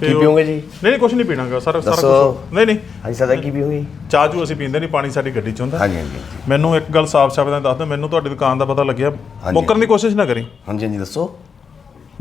ਤੇ ਕੀ ਉਹ- ਪੀਓਗੇ ਜੀ? ਨਹੀਂ ਨਹੀਂ ਕੁਝ ਨਹੀਂ ਪੀਣਾਗਾ ਸਾਰਾ ਸਾਰਾ ਦੱਸੋ। ਕੁਝ ਨਹੀਂ ਨਹੀਂ। ਹਾਂਜੀ ਸਦਾ ਕੀ ਪੀਓਗੇ? ਚਾਹ ਚੂ ਅਸੀਂ ਪੀਂਦੇ ਨਹੀਂ ਪਾਣੀ ਸਾਡੀ ਗੱਡੀ ਚ ਹੁੰਦਾ। ਹਾਂਜੀ ਹਾਂਜੀ ਹਾਂਜੀ। ਮੈਨੂੰ ਇੱਕ ਗੱਲ ਸਾਫ਼ ਸਾਫ਼ ਦੱਸ ਦਿਓ ਮੈਨੂੰ ਤੁਹਾਡੀ ਦੁਕਾਨ ਦਾ ਪਤਾ ਲੱਗਿਆ। ਮੁੱਕਰਨ ਦੀ ਕੋਸ਼ਿਸ਼ ਨਾ ਕਰੀ। ਹਾਂਜੀ ਹਾਂਜੀ ਦੱਸੋ।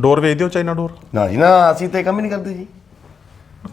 ਡੋਰ ਵੇਚ ਦਿਓ ਚਾਈਨਾ ਡੋਰ ਨਾ ਜੀ ਨਾ ਅਸੀਂ ਤੇ ਕੰਮ ਹੀ ਨਹੀਂ ਕਰਦੇ ਜੀ।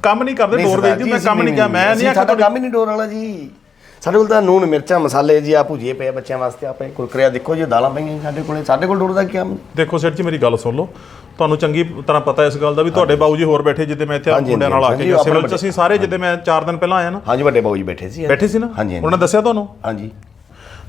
ਕੰਮ ਨਹੀਂ ਕਰਦੇ ਡੋਰ ਵੇਚ ਮੈਂ ਕੰਮ ਨਹੀਂ ਕਿਹਾ ਮੈਂ ਨਹੀਂ। ਤੁਹਾਡੀ ਕੰਮ ਹੀ ਨਹੀਂ ਡੋਰ ਵਾਲਾ ਜੀ। ਸਾਡੇ ਕੋਲ ਤਾਂ ਨੂਨ ਮਿਰਚਾਂ ਮਸਾਲੇ ਜੀ ਆ ਭੁਜੀਏ ਪਏ ਬੱਚਿਆਂ ਵਾਸਤੇ ਆਪੇ ਕੁਰਕਰਿਆ ਦੇਖੋ ਜੀ ਦਾਲਾਂ ਪਈਆਂ ਸਾਡੇ ਕੋਲੇ। ਸਾਡੇ ਕੋਲ ਡੋਰ ਦਾ ਕੀ ਕੰਮ? ਦੇਖੋ ਸੇਠ ਜੀ ਮੇਰੀ ਗੱਲ ਸੁਣ ਲਓ। ਤੁਹਾਨੂੰ ਚੰਗੀ ਤਰ੍ਹਾਂ ਪਤਾ ਇਸ ਗੱਲ ਦਾ ਵੀ ਤੁਹਾਡੇ ਬਾਊ ਜੀ ਹੋਰ ਬੈਠੇ ਜਿੱਦੇ ਮੈਂ ਇੱਥੇ ਮੁੰਡਿਆਂ ਨਾਲ ਆ ਕੇ ਸਿਵਲ ਚ ਅਸੀਂ ਸਾਰੇ ਜਿੱਦੇ ਮੈਂ 4 ਦਿਨ ਪਹਿਲਾਂ ਆਇਆ ਨਾ। ਹਾਂਜੀ ਵੱਡੇ ਬਾਊ ਜੀ ਬੈਠੇ ਸੀ। ਬੈਠੇ ਸੀ ਨਾ? ਹਾਂਜੀ। ਉਹਨਾਂ ਦੱਸਿਆ ਤੁਹਾਨੂੰ? ਹਾਂਜੀ।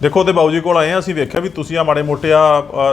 ਦੇਖੋ ਤੇ ਬਾਊ ਜੀ ਕੋਲ ਆਏ ਆ ਅਸੀਂ ਵੇਖਿਆ ਵੀ ਤੁਸੀਂ ਆ ਮਾੜੇ ਮੋਟੇ ਆ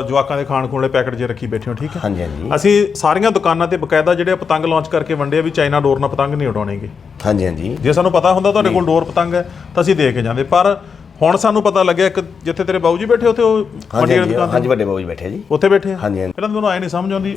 ਜਵਾਕਾਂ ਦੇ ਖਾਣ ਖੂਣ ਵਾਲੇ ਪੈਕਟ ਜੇ ਰੱਖੀ ਬੈਠੇ ਹੋ ਠੀਕ ਹੈ? ਹਾਂਜੀ ਹਾਂਜੀ। ਅਸੀਂ ਸਾਰੀਆਂ ਦੁਕਾਨਾਂ ਤੇ ਬਕਾਇਦਾ ਜਿਹੜੇ ਪਤੰਗ ਲਾਂਚ ਕਰਕੇ ਵੰਡੇ ਆ ਵੀ ਚਾਈਨਾ ਡੋਰ ਨਾਲ ਪਤੰਗ ਨਹੀਂ ਉਡਾਉਣੇਗੇ। ਹਾਂਜੀ ਹਾਂਜੀ। ਜੇ ਸਾਨੂੰ ਪਤਾ ਹੁੰਦਾ ਤੁਹਾਡੇ ਕੋਲ ਡੋਰ ਪਤੰਗ ਹੈ ਤਾਂ ਅਸੀਂ ਦੇ ਕੇ ਜਾਂਦੇ। ਪਰ ਹੁਣ ਸਾਨੂੰ ਪਤਾ ਲੱਗਿਆ ਇੱਕ ਜਿੱਥੇ ਤੇਰੇ ਬਾਊ ਜੀ ਬੈਠੇ ਉੱਥੇ ਉਹ ਹਾਂਜੀ ਦੁਕਾਨ ਹਾਂਜੀ ਵੱਡੇ ਬਾਊ ਜੀ ਬੈਠੇ ਜੀ। ਉੱਥੇ ਬੈਠੇ ਆ? ਹਾਂਜੀ, ਹਾਂਜੀ। ਪਹਿਲਾਂ ਮੈਨੂੰ ਆਏ ਨਹੀਂ ਸਮਝ ਆਉਂਦੀ।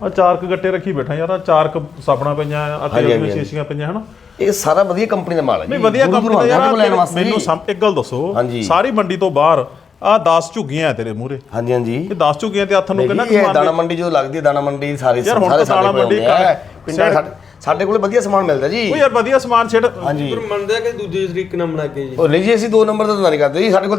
ਆ ਚਾਰ ਕੁ ਗੱਟੇ ਰੱਖੀ ਬੈਠਾ ਯਾਰ ਆ ਚਾਰ ਕੁ ਸਾਬਣਾ ਪਈਆਂ ਆ ਦੀਆਂ ਹਾਂਜੀ। ਸ਼ੀਸ਼ੀਆਂ ਪਈਆਂ ਹਨਾ ਇਹ ਸਾਰਾ ਵਧੀਆ ਕੰਪਨੀ ਦਾ ਮਾਲ ਹੈ ਨਹੀਂ ਵਧੀਆ ਕੰਪਨੀ ਦਾ ਯਾਰ ਮੈਨੂੰ ਇੱਕ ਗੱਲ ਦੱਸੋ। ਸਾਰੀ ਮੰਡੀ ਤੋਂ ਬਾਹਰ ਆ 10 ਝੁੱਗੀਆਂ ਤੇਰੇ ਮੂਹਰੇ ਹਾਂਜੀ ਹਾਂਜੀ ਇਹ 10 ਝੁੱਗੀਆਂ ਤੇ ਹੱਥ ਨੂੰ ਕਿੰਨਾ ਕੁ ਇਹ ਸਮਾਨ ਦਾਣਾ ਵੇਚ- ਮੰਡੀ ਜਦੋਂ ਲੱਗਦੀ ਹੈ ਦਾਣਾ ਮੰਡੀ ਸਾਰੇ ਸਾਰੇ ਸਾਡੇ ਕੋਲ ਆ। ਪਿੰਡਾਂ ਸਾਡੇ ਸਾਡੇ ਕੋਲ ਵਧੀਆ ਸਮਾਨ ਮਿਲਦਾ ਜੀ। ਉਹ ਯਾਰ ਵਧੀਆ ਸਮਾਨ ਛੇੜ। ਹਾਂਜੀ। ਮੰਨਦੇ ਆ ਕਿ ਦੂਜੇ ਤਰੀਕੇ ਨਾਲ ਬਣਾ ਕੇ ਜੀ? ਉਹ ਨਹੀਂ ਜੀ ਅਸੀਂ ਦੋ ਨੰਬਰ ਦਾ ਧੰਦਾ ਨਹੀਂ ਕਰਦੇ ਜੀ ਸਾਡੇ ਕੋਲ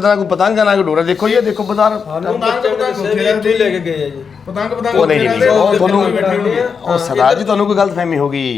ਤਾਂ ਕੋਈ ਪਤੰਗ ਨਾ ਕੋਈ ਡੋਰਾ। ਦੇਖੋ ਜੀ ਇਹ ਦੇਖੋ ਬਾਜ਼ਾਰ। ਇੱਥੇ ਹੀ ਲੈ ਕੇ ਗਏ ਆ ਜੀ। ਪਤੰਗ ਪਤੰਗ ਉਹ ਨਹੀਂ ਜੀ ਉਹ ਤੁਹਾਨੂੰ ਬੈਠੇ ਆ। ਉਹ ਸਰਦਾਰ ਜੀ ਤੁਹਾਨੂੰ ਕੋਈ ਗਲਤਫਹਿਮੀ ਹੋ ਗਈ?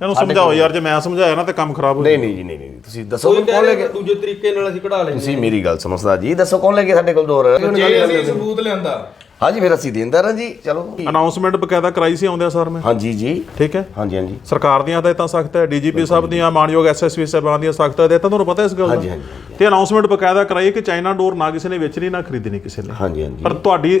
ਇਹਨੂੰ ਸਮਝਾਓ ਯਾਰ ਜੇ ਮੈਂ ਸਮਝਾਇਆ ਨਾ ਤੇ ਕੰਮ ਖਰਾਬ ਹੋ ਨਹੀਂ ਨਹੀਂ ਜੀ ਨਹੀਂ ਨਹੀਂ ਤੁਸੀਂ ਦੱਸੋ ਕੌਣ ਲੈ ਕੇ ਦੂਜੇ ਤਰੀਕੇ ਨਾਲ ਅਸੀਂ ਕਢਾ ਲੈਂਦੇ ਤੁਸੀਂ ਮੇਰੀ ਗੱਲ ਸਰਦਾਰ ਜੀ ਦੱਸੋ ਕੌਣ ਲੈ ਕੇ ਸਾਡੇ ਕੋਲ ਡੋਰ ਜੇ ਅਸੀਂ ਸਬੂਤ ਲਿਆਂਦਾ। ਹਾਂਜੀ ਫਿਰ ਅਸੀਂ ਦੇਂਦਾਰ ਹਾਂ ਜੀ। ਚਲੋ। ਅਨਾਉਂਸਮੈਂਟ ਬਕਾਇਦਾ ਕਰਾਈ ਸੀ ਆਉਂਦਿਆ ਸਰ ਮੈਂ? ਹਾਂਜੀ ਜੀ। ਠੀਕ ਹੈ? ਹਾਂਜੀ ਹਾਂਜੀ। ਸਰਕਾਰ ਦੀਆਂ ਹਦਾਇਤਾਂ ਸਖਤ ਹੈ ਡੀਜੀਪੀ ਸਾਹਿਬ ਦੀਆਂ ਮਾਨਯੋਗ ਐਸਐਸਪੀ ਸਾਹਿਬਾਨ ਦੀਆਂ ਸਖਤ ਹਦਾਇਤਾਂ ਤੁਹਾਨੂੰ ਪਤਾ ਇਸ ਗੱਲ ਹਾਂਜੀ, ਦਾ ਹਾਂਜੀ, ਤੇ ਅਨਾਉਂਸਮੈਂਟ ਬਕਾਇਦਾ ਕਰਾਈ ਕਿ ਚਾਈਨਾ ਡੋਰ ਨਾ ਕਿਸੇ ਨੇ ਵੇਚਣੀ ਨਾ ਖਰੀਦਣੀ ਕਿਸੇ ਨੇ। ਹਾਂਜੀ ਹਾਂਜੀ। ਪਰ ਤੁਹਾਡੀ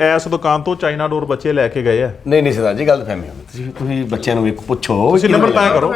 ਐਸ ਦੁਕਾਨ ਤੋਂ ਚਾਈਨਾ ਡੋਰ ਬੱਚੇ ਲੈ ਕੇ ਗਏ ਆ। ਨਹੀਂ ਨਹੀਂ ਸਰਦਾਰ ਜੀ ਗਲਤਫਹਿਮੀ ਹੋ ਗਈ ਤੁਸੀਂ ਤੁਸੀਂ ਬੱਚਿਆਂ ਨੂੰ ਵੀ ਪੁੱਛੋ ਤੁਸੀਂ ਨੰਬਰ ਤਾਂ ਲਿਆ? ਕਰੋ।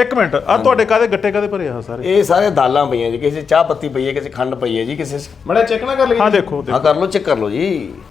ਇੱਕ ਮਿੰਟ ਆ ਤੁਹਾਡੇ ਕਾਦੇ ਗੱਟੇ ਕਾਦੇ ਭਰੇ ਆ ਸਾਰੇ? ਇਹ ਸਾਰੇ ਦਾਲਾਂ ਪਈਆਂ ਜੀ ਕਿਸੇ 'ਚ ਚਾਹ ਪੱਤੀ ਪਈ ਹੈ ਕਿਸੇ 'ਚ ਖੰਡ ਪਈ ਹੈ ਜੀ ਕਿਸੇ 'ਚ- ਮੜਾ ਚੈੱਕ ਨਾ ਕਰ ਲਈ ਹਾਂ ਦੇਖੋ ਦੇਖੋ। ਹਾਂ ਕਰ ਲਓ ਚੈੱਕ ਕਰ ਲਓ ਜੀ।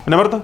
ਨਿਮਰਤ?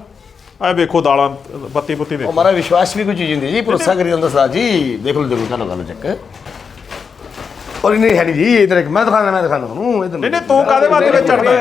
ਆ ਵੇਖੋ ਦਾਲਾਂ ਪੱਤੀ ਪੁੱਤੀ ਉਹ ਵੇਖੋ ਹਮਾਰਾ ਵਿਸ਼ਵਾਸ ਵੀ ਕੋਈ ਚੀਜ਼ ਹੁੰਦੀ ਹੈ ਜੀ ਭਰੋਸਾ ਕਰੀ ਜਾਂਦਾ ਸਰਦਾਰ ਜੀ। ਦੇਖ ਲਓ ਦੇਖੋ ਕਰ ਲਓ ਚੈੱਕ। ਔਰ ਨਹੀਂ ਹੈ ਨਹੀਂ ਜੀ ਇਧਰ ਇੱਕ ਮੈਂ ਦਿਖਾਣਾ ਮੈਂ ਦਿਖਾਣਾ ਤੁਹਾਨੂੰ ਇਧਰ ਨਹੀਂ ਨਹੀਂ ਤੂੰ ਕਾਦੇ ਵਾਸਤੇ ਵਿੱਚ ਚੜਦਾ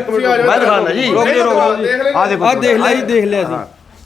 ਮੈਂ ਦਿਖਾਣਾ ਜੀ। ਦੇਖ ਲੈ ਆ ਦੇਖੋ ਆ ਦੇਖ ਲਿਆ ਜੀ ਦੇਖ ਲਿਆ ਸੀ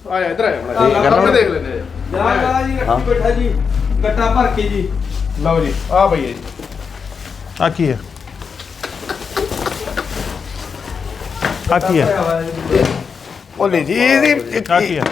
ਆ ਜਾ ਇਧਰ ਆ ਜਾ ਮੜਾ ਦੇਖ ਲੈਂਦੇ ਜਾ ਜਾ ਜੀ ਰੱਖੀ ਬੈਠਾ ਜੀ। ਗੱਟਾ ਭਰ ਕੇ ਜੀ। ਲਓ ਜੀ ਆ ਹੈ ਜੀ। ਆ ਕੀ ਹੈ? ਆ ਕੀ ਹੈ? ਉਹ ਨਹੀਂ ਜੀ ਇਹਦੀ ਆ। ਕੀ ਹੈ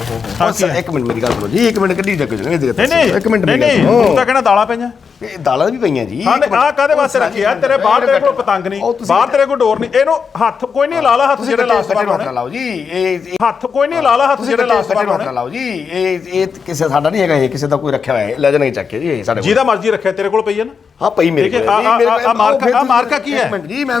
ਹਾਂ ਇੱਕ ਮਿੰਟ ਮੇਰੀ ਗੱਲ ਸੁਣੋ ਜੀ ਇੱਕ ਮਿੰਟ ਕੱਢੀ ਦੇਖੋ ਜੀ ਨਹੀਂ ਨਹੀਂ ਨਹੀਂ ਇੱਕ ਮਿੰਟ ਨਹੀਂ ਮੇਰੀ ਨਹੀਂ ਗੱਲ ਤੂੰ ਸੁਣੋ। ਤਾਂ ਕਹਿੰਦਾ ਦਾਲਾਂ ਪਈਆਂ? ਇਹ ਦਾਲਾਂ ਵੀ ਪਈਆਂ ਜੀ। ਹਾਂ। ਆ ਕਾਦੇ ਵਾਸਤੇ ਰੱਖੀ ਆ? ਤੇਰੇ ਬਾਹਰ ਤੇਰੇ ਕੋਲ ਪਤੰਗ ਨਹੀਂ। ਬਾਹਰ ਤੇਰੇ ਕੋਲ ਡੋਰ ਨਹੀਂ। ਇਹਨੂੰ ਹੱਥ ਕੋਈ ਨਹੀਂ ਲਾ ਲਾ ਹੱਥ ਜਿਹੜੇ ਲਾਸਟ ਵਾਰ ਨਾ। ਲਾਓ ਜੀ। ਇਹ ਇਹ- ਹੱਥ ਕੋਈ ਨਹੀਂ ਲਾ ਲਾ ਹੱਥ ਜਿਹੜੇ ਲਾਸਟ ਵਾਰ ਨਾ। ਲਾਓ ਜੀ। ਇਹ ਇਹ ਕਿਸੇ ਸਾਡਾ ਨਹੀਂ ਹੈਗਾ ਇਹ ਕਿਸੇ ਦਾ ਕੋਈ ਰੱਖਿਆ ਹੋਇਆ। ਹੈ ਲੈ ਜਾਣਗੇ ਚੱਕ ਕੇ ਜੀ ਇਹ ਸਾਡੇ ਕੋਲ। ਜਿਹਦਾ ਮਰਜ਼ੀ ਰੱਖਿਆ ਤੇਰੇ ਕੋਲ ਪਈ ਹੈ ਨਾ। ਹਾਂ ਪਈ ਮੇਰੇ ਕੋਲ। ਆ- ਮਾਰਕਾ- ਆ ਮਾਰਕਾ ਕੀ ਹੈ? ਜੀ ਮੈਂ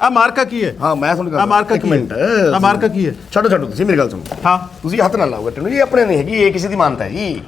ਆ ਮਾਰਕਾ ਕੀ ਹੈ? ਹਾਂ ਮੈਂ ਤੁਹਾਨੂੰ ਆ ਮਾਰਕਾ ਕੀ ਹੈ? ਮਿੰਟ। ਆ ਮਾਰਕਾ ਕੀ ਹੈ? ਛੱਡੋ ਛੱਡੋ ਤੁਸੀਂ ਮੇਰੀ ਗੱਲ ਸੁਣੋ। ਹਾਂ। ਤੁਸੀਂ ਹੱਥ ਨਾਲ ਲਾਓ ਗੱਟੇ ਨੂੰ ਜੀ ਆਪਣੇ ਨਹੀਂ ਹੈਗੀ ਇਹ ਕਿਸੇ ਦੀ ਮਾਨਤਾ ਹੈ ਜੀ।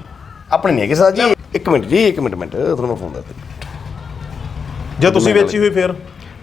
ਆਪਣੇ ਨਹੀਂ ਹੈਗੇ ਸਰ ਜੀ। ਇੱਕ ਮਿੰਟ ਜੀ ਇੱਕ ਮਿੰਟ ਮਿੰਟ। ਤੁਹਾਨੂੰ ਮੈਂ ਫੋਨ ਦੱਸਦਾ ਜੇ ਤੁਸੀਂ ਵੇਚੀ ਹੋਈ ਫੇਰ?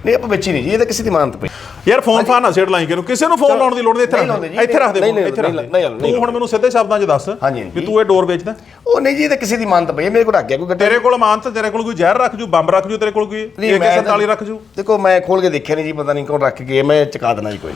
ਨਹੀਂ ਆਪਾਂ ਵੇਚੀ ਨਹੀਂ ਜੀ ਇਹ ਤਾਂ ਕਿਸੇ ਦੀ ਮਾਨਤ ਪਈ। ਯਾਰ ਫੋਨ ਫਾਨ ਨਾ ਛੇੜ ਲਾਈ ਕਿਨੂੰ। ਕਿਸੇ ਨੂੰ ਫੋਨ ਲਾਉਣ ਦੀ ਲੋੜ ਨਹੀਂ ਇੱਥੇ ਨਹੀਂ ਰੱਖ ਦੇ। ਇੱਥੇ ਰੱਖ ਦੇ ਨਹੀਂ, phone, ਨਹੀਂ, ਇੱਥੇ ਰੱਖ ਨਹੀਂ, ਦੇ। ਤੂੰ ਹੁਣ ਮੈਨੂੰ ਸਿੱਧੇ ਸ਼ਬਦਾਂ 'ਚ ਦੱਸ ਹਾਂਜੀ। ਤੂੰ ਇਹ ਡੋਰ ਵੇਚਦਾ? ਉਹ ਨਹੀਂ ਜੀ ਇਹ ਤਾਂ ਕਿਸੇ ਦੀ ਮਾਨਤ ਪਈ ਹੈ ਮੇਰੇ ਕੋਲ ਰੱਖ ਗਿਆ ਕੋਈ ਗੱਟੇ ਤੇਰੇ ਕੋਲ ਮਾਨ ਤੇ ਤੇਰੇ ਕੋਲ ਕੋਈ ਜ਼ਹਿਰ ਰੱਖ ਜੂ ਬੰਬ ਰੱਖ ਜੂ ਤੇਰੇ ਕੋਲ ਕੋਈ ਤਾਂ- AK47 ਰੱਖ ਜੂ? ਦੇਖੋ ਮੈਂ ਖੋਲ ਕੇ ਦੇਖਿਆ ਨਹੀਂ ਜੀ ਪਤਾ ਨਹੀਂ ਕੌਣ ਰੱਖ ਕੇ ਮੈਂ ਚਕਾ ਦੇਣਾ ਜੀ ਕੋਈ।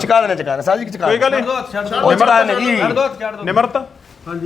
ਚਕਾ ਦੇਣਾ ਚਕਾ ਦੇਣਾ। ਸਾਹ ਜੀ ਚਕਾ ਕੋਈ ਗੱਲ ਨਹੀਂ। ਛੱਡ ਦੋ ਨਿਮਰਤ?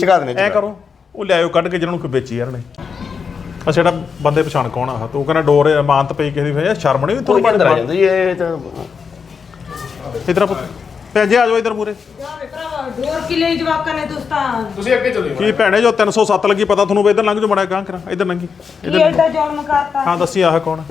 ਚਕਾ ਦੇਣਾ ਐ ਕਰੋ। ਉਹ ਲਿਆਇਓ ਕੱਢ ਕੇ ਜਿਹਨਾਂ ਨੂੰ ਕੋਈ ਵੇਚੀ ਯਾਰ ਨੇ ਆ ਜਿਹੜਾ ਬੰਦੇ ਪਛਾਣ ਕੌਣ ਆ? ਤੂੰ ਕਹਿੰਦਾ ਡੋਰ ਮਾਨਤ ਪਈ ਕਿਸੇ ਦੀ ਫੇ ਸ਼ਰਮ ਨਹੀਂ ਕੋਈ ਤੁਹਾਨੂੰ ਅੰਦਰ ਆ ਬੜਾ ਜਾਂਦਾ ਇਹ ਤਾਂ ਇਧਰ ਭੇਜੇ ਆ ਜਾਓ ਇਧਰ ਮੂਰੇ ਡੋਰ ਕੀ ਲਈ ਜਵਾਕਾਂ ਨੇ ਤੁਸੀਂ ਤਾਂ ਤੁਸੀਂ ਅੱਗੇ ਚੱਲਿਓ ਕੀ ਭੈਣੇ ਜੋ 307 ਲੱਗੀ ਪਤਾ ਤੁਹਾਨੂੰ ਵੀ ਇਧਰ ਲੰਘ ਜੋ ਮੜਾ ਗਾਂ ਕਰਾਂ। ਇਧਰ ਲੰਘੀ। ਕੀ ਐਡਾ ਜ਼ੁਲਮ ਕਰਤਾ। ਹਾਂ ਦੱਸੀ ਆਹ ਕੌਣ?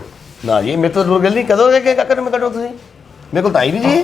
ਨਾ ਜੀ ਮੇਰੇ ਤੋਂ ਡੋਰ ਗੱਲ ਨਹੀਂ ਕਦੋਂ ਕਿ ਕਾਕਰ ਮੈਂ ਕੱਢੋ ਤੁਸੀਂ? ਮੇਰੇ ਕੋਲ ਤਾਂ ਆਈ ਨਹੀਂ ਜੀ।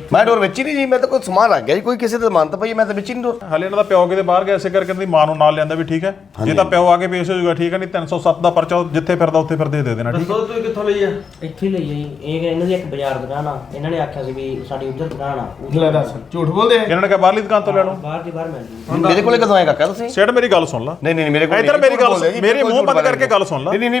ਮੈਂ ਡੋਰ ਵੇਚੀ ਨਹੀਂ ਜੀ ਮੈਂ ਤਾਂ ਕੋਈ ਸਮਾਨ ਰੱਖ ਗਿਆ ਜੀ ਕੋਈ ਕਿਸੇ ਦਾ ਮਾਨਤ ਪਈ ਹੈ, ਮੈਂ ਤਾਂ ਵੇਚੀ ਨਹੀਂ ਡੋਰ। ਹਲੇ ਇਹਨਾਂ ਦਾ ਪਿਓ ਕਿਤੇ ਬਾਹਰ ਗਿਆ ਇਸੇ ਕਰਕੇ ਕਹਿੰਦੀ ਮਾਂ ਨੂੰ ਨਾਲ ਲਿਆਂਦਾ ਵੀ ਠੀਕ ਹੈ। ਜੇ ਤਾਂ ਪਿਓ ਆ ਕੇ ਪੇਸ਼ ਹੋ ਜਾਊਗਾ ਠੀਕ ਹੈ ਨਹੀਂ 307 ਦਾ ਪਰਚਾ ਉਹ ਜਿੱਥੇ ਫਿਰਦਾ ਉੱਥੇ ਫਿਰਦੇ ਦੇ ਦੇਣਾ ਠੀਕ ਹੈ। ਦੱਸੋ ਤੁਸੀਂ ਕਿੱਥੋਂ ਲਈ ਆ? ਇੱਥੇ ਹੀ ਲਈ ਆ ਜੀ। ਇਹ ਕਿ ਇਹਨਾਂ ਦੀ ਇੱਕ ਬਾਜ਼ਾਰ ਦੁਕਾਨ ਆ। ਇਹਨਾਂ ਨੇ ਆਖਿਆ ਸੀ ਵੀ ਸਾਡੀ ਉੱਧਰ ਦੁਕਾਨ ਆ। ਉੱਧਰ ਲੈ ਦੱਸ ਝੂਠ ਬੋਲਦੇ ਆ? ਇਹਨਾਂ ਨੇ ਕਿਹਾ ਬਾਹਰਲੀ ਦੁਕਾਨ ਤੋਂ ਲੈ ਲਓ। ਬਾਹਰ ਦੀ ਬਾਹਰ ਮਿਲ ਜੂ ਮੇਰੇ ਕੋਲੇ ਕਦੋਂ ਆਇਆ ਕਾਕਾ ਤੁਸੀਂ? ਸੇੜ ਮੇਰੀ ਗੱਲ ਸੁਣ ਲਾ। ਨਹੀਂ ਨਹੀਂ ਮੇਰੇ ਕੋਲ ਇੱਧਰ ਮੇਰੀ ਗੱਲ ਮੇਰੀ ਮੂੰਹ ਬੰਦ ਕਰਕੇ ਗੱਲ ਸੁਣ ਲਾ। ਨਹੀਂ ਨਹੀਂ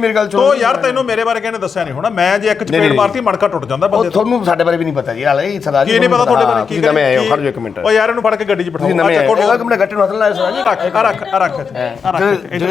ਮੇਰੀ ਗੱਲ ਤੋ ਸੁਣੋ ਯਾਰ ਤੈਨੂੰ ਮੇਰੇ ਬਾਰੇ ਕਿਹਨੇ ਦੱਸਿਆ ਨਹੀਂ ਹੋਣਾ। ਮੈਂ ਜੇ ਇੱਕ ਚਪੇੜ। ਮਾਰਤੀ ਮਣਕਾ ਟੁੱਟ ਜਾਂਦਾ ਉਹ ਬੰਦੇ ਤੋਂ। ਤੁਹਾਨੂੰ ਸਾਡੇ ਬਾਰੇ ਵੀ ਨਹੀਂ ਪਤਾ ਜੀ ਹਾਲੇ ਸਰਦਾਰ ਕੀ ਨਹੀਂ ਪਤਾ ਤੁਹਾਡੇ ਬਾਰੇ ਤੁਸੀਂ ਨਵੇਂ ਆਏ ਹੋ ਖੜ ਜਾਓ ਇੱਕ ਮਿੰਟ। ਉਹ ਯਾਰ ਇਹਨੂੰ ਫੜ ਕੇ ਗੱਡੀ 'ਚ ਬਿਠਾਓ। ਤੁਸੀਂ ਨਵੇਂ ਆਏ ਹੋ। ਇੱਕ ਮਿੰਟ ਗੱਟੇ ਨੂੰ ਹੱਥ ਲਾ ਸਰਦਾਰ ਜੀ ਰੱਖ ਆ ਰੱਖ ਆ ਰੱਖ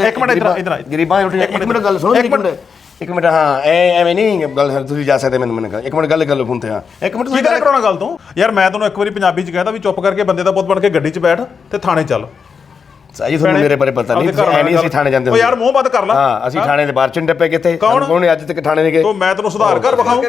ਇੱਕ ਮਿੰਟ ਇਧਰ ਇਧਰ ਗਰੀਬਾਂ ਦੀ ਰੋਟੀ ਇੱਕ ਮਿੰਟ ਗੱਲ ਸੁਣੋ ਇੱਕ ਮਿੰਟ। ਇੱਕ ਮਿੰਟ ਹਾਂ ਐ ਐਵੇਂ ਨਹੀਂ ਗੱਲ ਤੁਸੀਂ ਜਾ ਸਕਦੇ ਮੈਨੂੰ ਮੈਨੂੰ ਇੱਕ ਮਿੰਟ ਗੱਲ ਕਰ ਲਓ ਫੋਨ ਤੇ ਹਾਂ। ਇੱਕ ਮਿੰਟ ਤੁਸੀਂ ਗੱਲ ਕਰਾਉਣਾ ਗੱਲ ਤੋਂ? ਯਾਰ ਮੈਂ ਤੈਨੂੰ ਇੱਕ ਵਾਰੀ ਪੰਜਾਬੀ 'ਚ ਕਹਿਤਾ ਵੀ ਚੁੱਪ ਕਰਕੇ ਬੰਦੇ ਦਾ ਪੁੱਤ ਬਣ ਕੇ ਗੱਡੀ 'ਚ ਬੈਠ ਤੇ ਥਾਣੇ ਚੱਲ। ਸਾਜੀ ਤੁਹਾਨੂੰ ਮੇਰੇ ਬਾਰੇ ਪਤਾ ਨਹੀਂ ਘਰ ਐ ਨਹੀਂ ਅਸੀਂ ਥਾਣੇ ਜਾਂਦੇ ਉਹ ਯਾਰ ਮੂੰਹ ਬੰਦ ਕਰ ਲਾ। ਹਾਂ ਅਸੀਂ ਥਾਣੇ ਦੇ ਬਾਹਰ ਚਿੰਡੇ ਪੈ ਕਿੱਥੇ ਕੌਣ? ਕੌਣ ਅੱਜ ਤੱਕ ਥਾਣੇ ਦੇ ਗਏ ਤੋ ਮੈਂ ਤੈਨੂੰ ਸੁਧਾਰ ਕਰ ਵਿਖਾਉਂ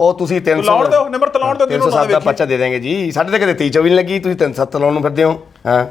ਉਹ ਤੁਸੀਂ 300 ਲਾਉਣ ਦਿਓ ਨਿਮਰਤ ਲਾਉਣ ਦਿਓ 307 ਦਾ ਪਰਚਾ ਦੇ ਦੇਂਗੇ ਜੀ। ਸਾਡੇ ਤੇ ਕਦੇ 30 24 ਨਹੀਂ ਲੱਗੀ ਤੁਸੀਂ 307 ਲਾਉਣ ਨੂੰ ਫਿਰਦੇ ਹੋ ਹਾਂ।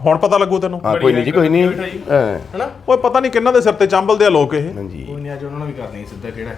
ਹੁਣ ਪਤਾ ਲੱਗੂ ਤੈਨੂੰ। ਹਾਂ ਕੋਈ ਨਹੀਂ ਜੀ ਕੋਈ ਨਹੀਂ। ਹਾਂ। ਓਏ ਪਤਾ ਨਹੀਂ ਕਿੰਨਾਂ ਦੇ ਸਿਰ ਤੇ ਚੰਬਲਦੇ ਆ ਲੋਕ ਇਹ। ਹਾਂਜੀ। ਕੋਈ ਨਹੀਂ ਅੱਜ ਉਹਨਾਂ ਨੂੰ ਵੀ ਕਰਨੀ ਸਿੱਧਾ ਕਿਹੜਾ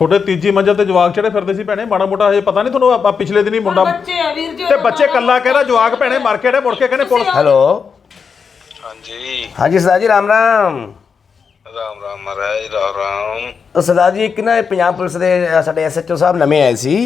ਤੁਹਾਡੇ ਤੀਜੀ ਮੰਜ਼ਲ ਤੇ ਜਵਾਕ ਚੜੇ ਫਿਰਦੇ ਸੀ ਭੈਣੇ ਮਾੜਾ ਮੋਟਾ ਹਜੇ ਪਤਾ ਨਹੀਂ ਤੁਹਾਨੂੰ ਆਪਾਂ ਪਿਛਲੇ ਦਿਨ ਹੀ ਮੁੰਡਾ ਬੱਚੇ ਆ ਵੀਰ ਜੀ ਤੇ ਬੱਚੇ ਕੱਲਾ ਕਹਿੰਦਾ ਜਵਾਕ ਭੈਣੇ ਮਰ ਕੇ ੜੇ ਮੁੜ ਕੇ ਕਹਿੰਦੇ ਪੁਲਿਸ ਹੈਲੋ ਹਾਂਜੀ। ਹਾਂਜੀ ਸਰਦਾਰ ਜੀ ਰਾਮ ਰਾਮ। ਰਾਮ ਰਾਮ ਮਹਾਰਾਜ ਰਾਮ ਰਾਮ। ਉਹ ਸਰਦਾਰ ਜੀ ਇੱਕ ਨਾ ਇਹ ਪੰਜਾਬ ਪੁਲਿਸ ਦੇ ਸਾਡੇ ਐਸਐਚਓ ਸਾਹਿਬ ਨਵੇਂ ਆਏ ਸੀ।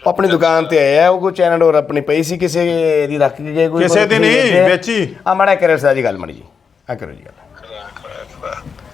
ਉਹ ਆਪਣੀ ਦੁਕਾਨ ਤੇ ਆਏ ਆ ਉਹ ਕੋਈ ਚੈਨਲ ਡੋਰ ਆਪਣੀ ਪਈ ਸੀ ਕਿਸੇ ਦੀ ਰੱਖ ਕੇ ਗਏ ਕੋਈ ਕਿਸੇ ਦੀ ਨਹੀਂ, ਵੇਚੀ। ਆ ਮਾੜਾ ਕਰਿਓ ਸਰਦਾਰ ਜੀ ਗੱਲ ਮਾੜੀ ਜੀ ਆ ਕਰੋ ਜੀ ਗੱਲ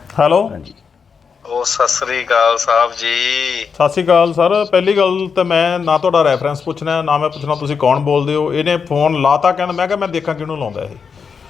ਖਰਾ ਉਹ ਸਤਿ ਸ੍ਰੀ ਅਕਾਲ ਸਾਹਿਬ ਜੀ। ਸਤਿ ਸ਼੍ਰੀ ਅਕਾਲ ਸਰ ਪਹਿਲੀ ਗੱਲ ਤਾਂ ਮੈਂ ਨਾ ਤੁਹਾਡਾ ਰੈਫਰੈਂਸ ਪੁੱਛਣਾ ਨਾ ਮੈਂ ਪੁੱਛਣਾ ਤੁਸੀਂ ਕੌਣ ਬੋਲਦੇ ਹੋ। ਇਹਨੇ ਫੋਨ ਲਾਤਾ ਕਹਿੰਦਾ ਮੈਂ ਕਿਹਾ ਮੈਂ ਦੇਖਾਂ ਕਿਹਨੂੰ ਲਾਉਂਦਾ ਇਹ।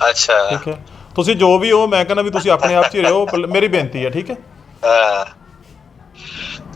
ਅੱਛਾ। ਠੀਕ ਹੈ। ਤੁਸੀਂ ਜੋ ਵੀ ਹੋ ਮੈਂ ਕਹਿੰਦਾ ਵੀ ਤੁਸੀਂ ਆਪਣੇ ਆਪ 'ਚ ਹੀ ਰਹੋ ਮੇਰੀ ਬੇਨਤੀ ਹੈ ਠੀਕ ਹੈ? ਹਾਂ।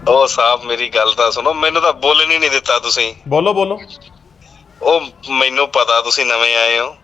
ਉਹ ਸਾਹਿਬ ਮੇਰੀ ਗੱਲ ਤਾਂ ਸੁਣੋ ਮੈਨੂੰ ਤਾਂ ਬੋਲਣ ਹੀ ਨਹੀਂ ਦਿੱਤਾ ਤੁਸੀਂ। ਬੋਲੋ ਬੋਲੋ। ਉਹ ਮੈਨੂੰ ਪਤਾ ਤੁਸੀਂ ਨਵੇਂ ਆਏ ਹੋ।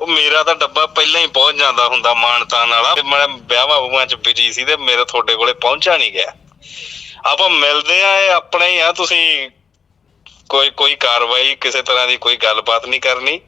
ਉਹ ਮੇਰਾ ਤਾਂ ਡੱਬਾ ਪਹਿਲਾਂ ਹੀ ਪਹੁੰਚ ਜਾਂਦਾ ਹੁੰਦਾ ਮਾਨਤਾਨ ਵਾਲਾ। ਤੇ ਮੈਂ ਵਿਆਹਾਂ ਵੂਹਾਂ ਚ ਬਿਜ਼ੀ ਸੀ ਤੇ ਮੇਰੇ ਤੁਹਾਡੇ ਕੋਲੇ ਪਹੁੰਚਾ ਨਹੀਂ ਗਿਆ। ਆਪਾਂ ਮਿਲਦੇ ਆ ਇਹ ਆਪਣੇ ਹੀ ਆ ਤੁਸੀਂ ਕੋਈ ਕੋਈ ਕਾਰਵਾਈ ਕਿਸੇ ਤਰ੍ਹਾਂ ਦੀ ਕੋਈ ਗੱਲਬਾਤ ਨਹੀਂ ਕਰਨੀ।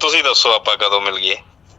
ਤੁਸੀਂ ਦੱਸੋ ਆਪਾਂ ਕਦੋਂ ਮਿਲ ਗਏ।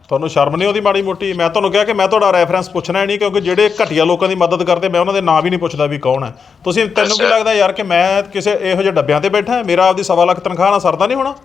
ਤੁਹਾਨੂੰ ਸ਼ਰਮ ਨਹੀਂ ਆਉਂਦੀ ਮਾੜੀ ਮੋਟੀ? ਮੈਂ ਤੁਹਾਨੂੰ ਕਿਹਾ ਕਿ ਮੈਂ ਤੁਹਾਡਾ ਰੈਫਰੈਂਸ ਪੁੱਛਣਾ ਹੀ ਨਹੀਂ ਕਿਉਂਕਿ ਜਿਹੜੇ ਘਟੀਆ ਲੋਕਾਂ ਦੀ ਮਦਦ ਕਰਦੇ ਮੈਂ ਉਹਨਾਂ ਦੇ ਨਾਂ ਵੀ ਨਹੀਂ ਪੁੱਛਦਾ ਵੀ ਕੌਣ ਹੈ। ਤੁਸੀਂ ਤੈਨੂੰ ਕੀ। ਲੱਗਦਾ ਯਾਰ ਕਿ ਮੈਂ ਕਿਸੇ ਇਹੋ ਜਿਹੇ ਡੱਬਿਆਂ ਤੇ ਬੈਠਾ ਮੇਰਾ ਆਪਦੀ ਸਵਾ ਲੱਖ ਤਨਖਾਹ ਨਾਲ ਸਰਦਾ ਨਹੀਂ ਹੋਣਾ?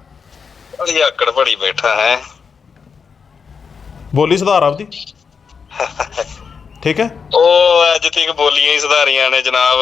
ਬੜੀ ਆਕੜ ਬੜੀ ਬੈਠਾ ਹੈ। ਬੋਲੀ ਸੁਧਾਰ ਆਪਦੀ। ਠੀਕ ਹੈ? ਉਹ ਅੱਜ ਤੱਕ ਬੋਲੀਆਂ ਹੀ ਸੁਧਾਰੀਆਂ ਨੇ ਜਨਾਬ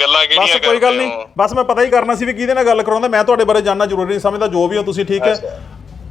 ਗੱਲਾਂ ਬਸ ਕਿਹੜੀਆਂ ਕੋਈ ਗੱਲ ਨਹੀਂ? ਬਸ ਮੈਂ ਪਤਾ ਹੀ ਕਰਨਾ ਸੀ ਵੀ ਕਿਹਦੇ ਨਾਲ ਗੱਲ ਕਰਾਉਂਦਾ ਮੈਂ ਤੁਹਾਡੇ ਬਾਰੇ ਜਾਣਨਾ ਜ਼ਰੂਰੀ ਨਹੀਂ ਸਮਝਦਾ ਜੋ ਵੀ ਹੋ ਤੁਸੀਂ ਠੀਕ ਹੈ।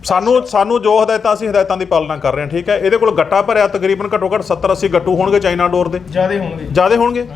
ਸਾਨੂੰ ਸਾਨੂੰ ਜੋ ਹਦਾਇਤਾਂ ਅਸੀਂ ਹਦਾਇਤਾਂ ਦੀ ਪਾਲਣਾ ਕਰ ਰਹੇ ਹਾਂ ਠੀਕ ਹੈ। ਇਹਦੇ ਕੋਲ ਗੱਟਾ ਭਰਿਆ ਤਕਰੀਬਨ ਘੱਟੋ ਘੱਟ 70 80 ਗੱਟੂ ਹੋਣਗੇ ਚਾਈਨਾ ਡੋਰ ਦੇ। ਜਿਆਦੇ ਹੋਣਗੇ। ਜਿਆਦੇ ਹੋਣਗੇ।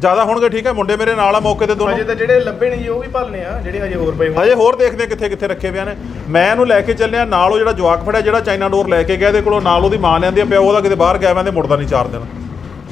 ਜ਼ਿਆਦਾ ਹੋਣਗੇ ਠੀਕ ਹੈ ਮੁੰਡੇ ਮੇਰੇ ਨਾਲ ਆ ਮੌਕੇ ਤੇ ਦੋਨੋਂ। ਹਜੇ ਤਾਂ ਜਿਹੜੇ ਲੱਭੇ ਨੇ ਜੀ ਉਹ ਵੀ ਭਾਲਨੇ ਆ ਜਿਹੜੇ ਹਜੇ ਹੋਰ ਪਏ ਹੋਣ ਹਜੇ ਹੋਰ ਦੇਖਦੇ ਹਾਂ ਕਿੱਥੇ ਕਿੱਥੇ ਰੱਖੇ ਪਿਆ ਨੇ। ਮੈਂ ਇਹਨੂੰ ਲੈ ਕੇ ਚੱਲਿਆ ਨਾਲ ਉਹ ਜਿਹੜਾ ਜਵਾਕ ਫੜਿਆ ਜਿਹੜਾ ਚਾਈਨਾ ਡੋਰ ਲੈ ਕੇ ਗਿਆ ਇਹਦੇ ਕੋਲੋਂ ਨਾਲ ਉਹਦੀ ਮਾਂ ਲਿਆਂਦੀ ਆ ਪਿਆ ਉਹਦਾ ਕਿਤੇ ਬਾਹਰ ਗਿਆ ਮੈਂ ਤੇ ਮੁੜਦਾ ਨਹੀਂ ਚਾਰ ਦਿਨ।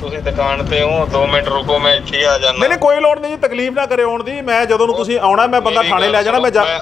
ਤੁਸੀਂ ਦੁਕਾਨ ਤੇ ਹੋ 2 ਮਿੰਟ ਰੁਕੋ ਮੈਂ ਇੱਥੇ ਹੀ ਆ ਜਾਣਾ ਨਹੀਂ ਨਹੀਂ ਕੋਈ ਲੋੜ ਨਹੀਂ ਜੀ ਤਕਲੀਫ ਨਾ ਕਰੇ ਆਉਣ ਦੀ। ਮੈਂ ਜਦੋਂ ਨੂੰ ਤੁਸੀਂ ਆਉਣਾ ਮੈਂ ਬੰਦਾ ਮੇਰੀ ਥਾਣੇ ਗੱਲ ਲੈ ਜਾਣਾ ਮੈਂ ਜਾ ਸੁਣੋ,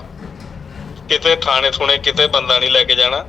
ਕਿਤੇ ਥਾਣੇ ਥੁਣੇ ਕਿਤੇ ਬੰਦਾ ਨਹੀਂ ਲੈ ਕੇ ਜਾਣਾ।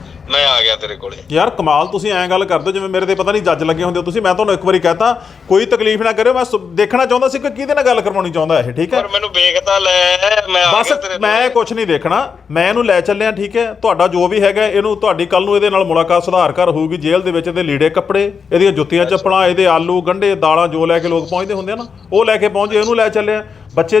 ਮੈਂ ਆ ਗਿਆ ਤੇਰੇ ਕੋਲੇ। ਯਾਰ ਕਮਾਲ ਤੁਸੀਂ ਐਂ ਗੱਲ ਕਰਦੇ ਹੋ ਜਿਵੇਂ ਮੇਰੇ ਤੇ ਪਤਾ ਨਹੀਂ ਜੱਜ ਲੱਗੇ ਹੁੰਦੇ ਹੋ ਤੁਸੀਂ ਮੈਂ ਤੁਹਾਨੂੰ ਇੱਕ ਵਾਰੀ ਕਹਤਾ ਕੋਈ ਤਕਲੀਫ ਨਾ ਕਰਿਓ ਮੈਂ ਸੁ- ਦੇਖਣਾ ਚਾਹੁੰਦਾ ਸੀ ਕਿ ਕਿਹਦੇ ਨਾਲ ਗੱਲ ਕਰਵਾਉਣੀ ਚਾਹੁੰਦਾ ਇਹ ਠੀਕ ਹੈ? ਪਰ ਮੈਨੂੰ ਵੇਖਦਾ ਲੈ ਮੈਂ ਆ ਬਸ ਗਿਆ ਤੇਰੇ ਮੈਂ ਕੁਝ ਨਹੀਂ ਦੇਖਣਾ ਮੈਂ ਇਹਨੂੰ ਲੈ ਚੱਲਿਆ ਠੀਕ ਹੈ? ਤੁਹਾਡਾ ਜੋ ਵੀ ਹੈਗਾ ਇਹਨੂੰ ਤੁਹਾਡੀ ਕੱਲ ਨੂੰ ਇਹਦੇ ਨਾਲ ਮੁਲਾਕਾਤ ਸੁਧਾਰ ਕਰ ਹੋਊਗੀ ਜੇਲ੍ਹ ਦੇ ਵਿੱਚ ਇਹਦੇ ਲੀੜੇ ਕੱਪੜੇ ਇਹਦੀਆਂ ਜੁੱਤੀਆਂ ਚੱਪਲਾਂ ਇਹਦੇ ਆਲੂ ਗੰਢੇ ਦਾਲਾਂ ਜੋ ਲੈ ਕੇ ਲੋਕ ਪਹੁੰਚਦੇ ਹੁੰਦੇ ਆ ਨਾ ਉਹ ਲੈ ਕੇ ਪਹੁੰਚੇ ਇਹਨੂੰ ਲੈ ਚੱਲਿਆ। ਬੱਚੇ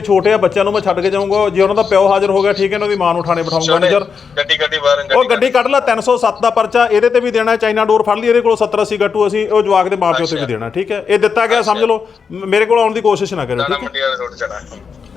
ਛੋਟੇ ਆ ਬੱਚਿਆਂ ਨੂੰ ਮੈਂ ਛੱਡ ਕੇ ਜਾਊਂਗਾ। ਜੇ ਉਹਨਾਂ ਦਾ ਪਿਓ ਹਾਜ਼ਰ ਹੋ ਗਿਆ ਠੀਕ ਹੈ ਇਹਨਾਂ ਦੀ ਮਾਂ ਨੂੰ ਥਾਣੇ ਬਿਠਾਊਂਗਾ ਨਜ਼ਰ ਗੱਡੀ ਗੱਡੀ ਬਾਹਰ ਉਹ ਗੱਡੀ ਕੱਢ ਲੈ 307 ਦਾ ਪਰਚਾ ਇਹਦੇ ਤੇ ਵੀ ਦੇਣਾ ਚਾਈਨਾ ਡੋਰ ਫੜ ਲਈ ਇਹਦੇ ਕੋਲ 70 80 ਗੱਟੂ ਅਸੀਂ ਉਹ ਜਵਾਕ ਦੇ ਮਾਪਿਓ ਤੇ ਵੀ ਦੇਣਾ ਠੀਕ ਹੈ। ਇਹ ਦਿੱਤਾ ਗਿਆ ਸਮਝ ਲਓ ਮ- ਮੇਰੇ ਕੋਲ ਆਉਣ ਦੀ ਕੋਸ਼ਿਸ਼ ਨਾ ਕਰਿਓ ਠੀਕ ਹੈ। ਮੰਡੀ ਵਾਲੇ ਰੋਡ ਚੜਾ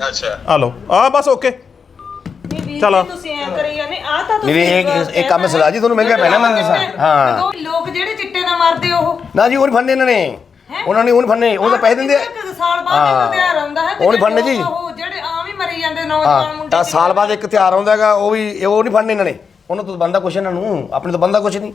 ਅੱਛਾ। ਆ ਲਓ। ਆ ਬਸ ਓਕੇ। ਨਹੀਂ ਵੀਰ ਚਲੋ। ਜੀ ਤੁਸੀਂ ਐ ਕਰੀ ਜਾਂਦੇ ਆ ਤਾਂ ਨਹੀਂ, ਨਹੀਂ, ਇਹ- ਇਹ ਕੰਮ ਸਰਦਾਰ ਜੀ ਤੁਹਾਨੂੰ ਮਹਿੰਗਾ ਪੈਣਾ ਮੈਂ ਦੱਸਾਂ। ਹਾਂ। ਲੋਕ ਜਿਹੜੇ ਚਿੱਟੇ ਨਾਲ ਮਰਦੇ ਉਹ। ਨਾ ਜੀ ਉਹ ਨਹੀਂ ਫੜਨੇ ਇਹਨਾਂ ਨੇ। ਉਹਨਾਂ ਨੇ ਨਹੀਂ ਫੜਨੇ ਉਹ ਤਾਂ ਪੈਸੇ ਦਿੰਦੇ ਆ। ਇੱਕ ਸਾਲ ਬਾਅਦ ਇੱਕ ਤਿਉਹਾਰ ਆਉਂਦਾ ਹੈ ਤੇ ਉਹ ਨੀ ਫੜਨੇ ਜੀ। ਉਹ ਜਿਹੜੇ ਆਮ ਹੀ ਮਰੀ ਜਾਂਦੇ ਨੌਜਵਾਨ ਹਾਂ ਮੁੰਡੇ ਤਾਂ ਸਾਲ ਬਾਅਦ ਇੱਕ ਤਿਉਹਾਰ ਆਉਂਦਾ ਹੈਗਾ ਉਹ ਵੀ ਉਹ ਨਹੀਂ ਫੜਨੇ ਇਹਨਾਂ ਨੇ। ਉਹਨਾਂ ਤੋਂ ਬੰਦਾ ਕੁਛ ਇਹਨਾਂ ਨੂੰ ਆਪਣੇ ਤੋਂ ਬੰਦਾ ਕੁਛ ਨਹੀਂ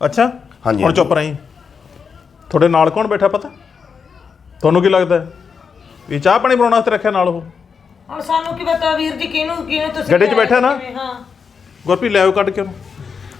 ਅੱਛਾ? ਹਾਂਜੀ, ਹੁਣ। ਚੁੱਪ ਰਹੀ। ਤੁਹਾਡੇ ਨਾਲ ਕੌਣ ਬੈਠਾ ਪਤਾ? ਤੁਹਾਨੂੰ ਕੀ ਲੱਗਦਾ? ਹੈ? ਵੀ ਚਾਹ ਪਾਣੀ ਬਣਾਉਣ ਵਾਸਤੇ ਰੱਖਿਆ ਨਾਲ ਉਹ? ਹੁਣ ਸਾਨੂੰ ਕੀ ਪਤਾ ਵੀਰ ਜੀ ਕਿਹਨੂੰ ਕਿਹਨੂੰ ਤੁਸੀਂ ਗੱਡੀ 'ਚ ਬੈਠਾ ਨਾ? ਹਾਂ। ਗੁਰਪ੍ਰੀਤ ਲੈ ਆਓ ਕੱਢ ਕੇ ਉਹਨੂੰ।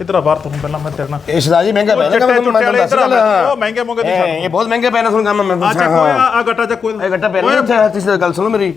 ਇਧਰ ਆ ਬਾਹਰ ਤੁਹਾਨੂੰ ਪਹਿਲਾਂ ਮੈਂ ਤੇਰੇ ਨਾਲ ਇਹ ਜੀ ਮਹਿੰਗਾ ਚੁੱਟੇ ਮੈਂ ਵਾਲੇ ਦੱਸ ਗੱਲ ਉਹ ਮਹਿੰਗੇ ਮੁੰਗੇ ਦੀ ਇਹ- ਬਹੁਤ ਮਹਿੰਗੇ ਪੈਣਾ ਤੁਹਾਨੂੰ ਕੰਮ ਮੈਂ ਆ ਚੱਕੋ ਆ ਗੱਟਾ ਚੱਕੋ ਇਹ ਗੱਟਾ ਪੈਣਾ ਤੁਸੀਂ ਗੱਲ ਸੁਣੋ ਮੇਰੀ।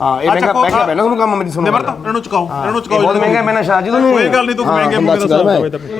ਹਾਂ ਇਹ ਮਹਿੰਗਾ ਮਹਿੰਗਾ ਪੈਣਾ ਤੁਹਾਨੂੰ ਕੰਮ ਮੇਰੀ ਸੁਣੋ ਨਿਮਰਤ ਇਹਨੂੰ ਚੁਕਾਓ ਇਹਨੂੰ ਚੁਕਾਓ ਬਹੁਤ ਮਹਿੰਗਾ ਪੈਣਾ ਸ਼ਾਹ ਜੀ ਤੁਹਾਨੂੰ ਕੋਈ ਗੱਲ ਨਹੀਂ ਤੂੰ ਹਾਂ, ਮਹਿੰਗੇ ਮੁੰਗੇ ਦਾ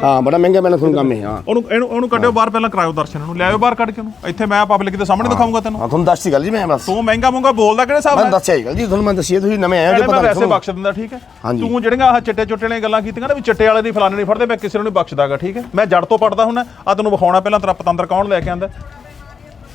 ਹਾਂ ਬੜਾ ਮਹਿੰਗਾ ਪੈਣਾ ਤੁਹਾਨੂੰ ਕੰਮ ਇਹ ਹਾਂ। ਉਹਨੂੰ ਇਹਨੂੰ ਉਹਨੂੰ ਕੱਢਿਓ ਬਾਹਰ ਪਹਿਲਾਂ ਕਰਾਇਓ ਦਰਸ਼ਨ ਨੂੰ ਲਿਆਇਓ ਬਾਹਰ ਕੱਢ ਕੇ ਉਹਨੂੰ। ਇੱਥੇ ਮੈਂ ਪਬਲਿਕ ਦੇ ਸਾਹਮਣੇ ਦਿਖਾਉਂਗਾ ਤੈਨੂੰ। ਹਾਂ ਤੁਹਾਨੂੰ ਦੱਸੀ ਗੱਲ ਜੀ ਮੈਂ ਬਸ। ਤੂੰ ਮਹਿੰਗਾ ਮੁੰਗਾ ਬੋਲਦਾ ਕਿਹੜੇ ਹਿਸਾਬ ਮੈਂ ਦੱਸਿਆ ਹੀ ਗੱਲ ਜੀ ਤੁਹਾਨੂੰ ਮੈਂ ਦੱਸਿਆ ਤੁਸੀਂ ਨਵੇਂ ਆਏ ਹੋ ਜੇ ਪਤਾ ਵੈਸੇ ਨਹੀਂ ਬਖਸ਼ ਦਿੰਦਾ ਠੀਕ ਹੈ? ਹਾਂਜੀ। ਤੂੰ ਜਿਹੜੀਆਂ ਆਹ ਚਿੱਟੇ ਚੁੱਟੇ ਵਾਲੀਆਂ ਗੱਲਾਂ ਕੀਤੀਆਂ ਨਾ ਵੀ ਚਿੱਟੇ ਵਾਲੇ ਦੀ ਫਲਾਣੇ ਨਹੀਂ ਫੜਦੇ ਮੈਂ ਕਿਸੇ ਨੂੰ ਨਹੀਂ ਬਖਸ਼ਦਾਗਾ ਠੀਕ ਹੈ? ਮੈਂ ਜੜ ਤੋਂ ਪੜਦਾ ਹੁੰਨਾ ਆ ਤੈਨੂੰ ਵਿਖਾਉਣਾ ਪਹਿਲਾਂ ਤੇਰਾ ਪਤੰਦਰ ਕੌਣ ਲੈ ਕੇ ਆਂਦਾ?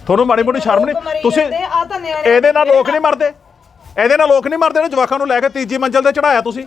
ਤੁਹਾਨੂੰ ਮਾੜੀ ਮੋਟੀ ਸ਼ਰਮ ਨਹੀਂ? ਤੁਸੀਂ ਇਹਦੇ ਨਾਲ ਲੋਕ ਨਹੀਂ ਮਰਦੇ। ਇਹਦੇ ਨਾਲ ਲੋਕ ਨਹੀਂ ਮਰਦੇ ਨੇ ਜਵਾਕਾਂ ਨੂੰ ਲੈ ਕੇ ਤੀਜੀ ਮੰਜ਼ਲ ਤੇ ਚੜਾਇਆ ਤੁਸੀਂ।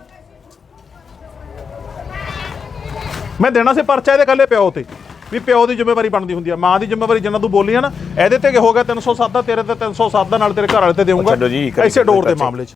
ਮੈਂ ਦੇਣਾ ਸੀ ਪਰਚਾ ਇਹਦੇ ਕੱਲੇ ਪਿਓ ਤੇ ਵੀ ਪਿਓ ਦੀ ਜ਼ਿੰਮੇਵਾਰੀ ਬਣਦੀ ਹੁੰਦੀ ਆ ਮਾਂ ਦੀ ਜ਼ਿੰਮੇਵਾਰੀ ਜਿੰਨਾ ਤੂੰ ਬੋਲੀ ਆ ਨਾ ਇਹਦੇ ਤੇ ਕੀ ਹੋ ਗਿਆ? 307 ਦਾ ਤੇਰੇ ਤੇ 307 ਦਾ ਨਾਲ ਤੇਰੇ ਘਰ ਵਾਲੇ ਤੇ ਦੇਊਂਗਾ। ਛੱਡੋ ਜੀ, ਕਰੀ ਐਸੇ ਡੋਰ ਦੇ। ਮਾਮਲੇ 'ਚ।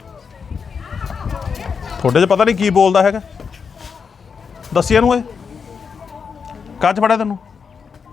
ਤੁਹਾਡੇ 'ਚ ਪਤਾ ਨਹੀਂ ਕੀ ਬੋਲਦਾ ਹੈਗਾ। ਦੱਸੀ ਇਹਨੂੰ ਇਹ। ਕੱਚ ਫੜਿਆ ਤੈਨੂੰ?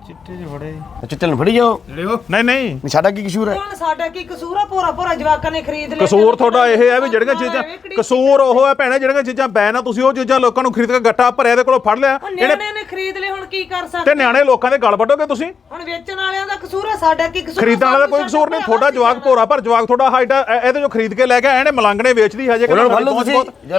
ਚਿੱਟੇ ਨੂੰ ਫੜੀ ਜਾਓ। ਨਹੀਂ ਨਹੀਂ। ਨਹੀਂ ਸਾਡਾ ਕੀ ਕਸੂਰ ਹੈ? ਹੁਣ ਸਾਡਾ ਕੀ ਕਸੂਰ ਆ? ਭੋਰਾ ਭੋਰਾ ਜਵਾਕਾਂ ਨੇ ਖਰੀਦ ਲਿਆ। ਕਸੂਰ ਤੁਹਾਡਾ ਇਹ ਹੈ ਵੀ ਜਿਹੜੀਆਂ ਚੀਜ਼ਾਂ ਕਸੂਰ ਉਹ ਹੈ ਭੈਣੇ ਜਿਹੜੀਆਂ ਚੀਜ਼ਾਂ ਬੈਨ ਆ ਤੁਸੀਂ ਉਹ ਚੀਜ਼ਾਂ ਲੋਕਾਂ ਨੂੰ ਖਰੀਦ ਕੇ ਗੱਟਾ ਭਰਿਆ ਇਹਦੇ ਕੋਲੋਂ ਫੜ ਲਿਆ। ਇਹਨੇ ਨਿਆਣੇ ਨੇ ਖਰੀਦ ਲਏ ਹੁਣ ਕੀ ਕਰ ਤੇ ਸਕਦੇ? ਨਿਆਣੇ ਲੋਕਾਂ ਦੇ ਗਲ ਵੱਢੋਗੇ ਤੁਸੀਂ? ਹੁਣ ਵੇਚਣ ਵਾਲਿਆਂ ਦਾ ਕਸੂਰ ਆ ਸਾਡਾ ਕੀ ਕਸੂਰ? ਖਰੀਦਣ ਵਾਲਾ ਦਾ ਕੋਈ ਕਸੂਰ ਨਹੀਂ ਤੁਹਾਡਾ ਜਵਾਕ। ਭੋਰਾ ਪਰ ਜਵਾਕ ਤੁਹਾਡਾ ਹਾਈਟ ਇਹਦੇ ਜੋ ਖਰੀਦ ਕੇ ਲੈ ਕੇ ਆਏ ਨੇ ਮਲੰਗਣੇ ਵੇਚਦੀ ਹਜੇ ਉਹਨਾਂ ਨੂੰ ਫੜ ਲਓ ਤੁਸੀਂ। ਜੇ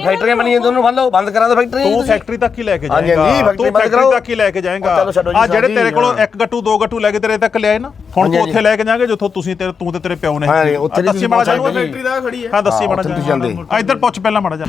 ਫੈਕਟਰੀਆਂ ਬਣੀਆਂ ਤੁਹਾਨੂੰ ਫੜ ਲਓ। ਬੰਦ ਕਰਾ ਦਿਓ ਫੈਕਟਰੀਆਂ ਤੂੰ। ਫੈਕਟਰੀ ਤੱਕ ਹੀ ਲੈ ਕੇ ਜਾਏਗਾ ਹਾਂਜੀ, ਤੂੰ ਫੈਕਟਰੀ ਬੰਦ ਫੈਕਟਰੀ ਕਰਾਓ। ਤੱਕ ਹੀ ਲੈ ਕੇ ਜਾਏਗਾ। ਆ ਜਿਹੜੇ ਤੇਰੇ ਕੋਲੋਂ। ਇੱਕ ਗੱਟੂ ਦੋ ਗੱਟੂ ਲੈ ਕੇ ਤੇਰੇ ਤੱਕ ਲਿਆਏ ਨਾ। ਹੁਣ ਤੂੰ ਉੱਥੇ ਲੈ ਕੇ ਜਾਏਂਗੇ ਜਿੱਥੋਂ ਤੁਸੀਂ ਤੇ ਤੂੰ ਤੇ ਤੇਰੇ ਪਿਓ ਨੇ। ਹਾਂਜੀ, ਉੱਥੇ ਨਹੀਂ ਦੱਸੀ ਮਾੜਾ ਪਹੁੰਚ ਜਾ ਸਕਦੇ ਫੈਕਟਰੀ ਦਾ ਖੜੀ ਹੈ ਹਾਂ ਦੱਸੀ ਮਾੜਾ ਉੱਥੇ ਜਾ ਤੁਸੀਂ ਜਾਂਦੇ। ਆ ਇੱਧਰ ਪੁੱਛ ਪਹਿਲਾਂ ਮਾੜਾ ਜਾ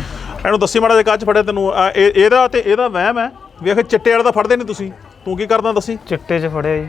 ਇਹਨੂੰ ਦੱਸੀ ਮਾੜਾ ਜਾ ਕੱਚ ਫੜਿਆ ਤੈਨੂੰ? ਇਹਦਾ ਤੇ ਇਹਦਾ ਵਹਿਮ ਹੈ। ਵੇਖ ਚਿੱਟੇ ਵਾਲਾ ਤਾਂ ਫੜਦੇ ਨਹੀਂ ਤੁਸੀਂ। ਤੂੰ ਕੀ ਕਰਦਾ ਦੱਸੀ? ਚਿੱਟੇ 'ਚ ਫੜਿਆ ਜੀ।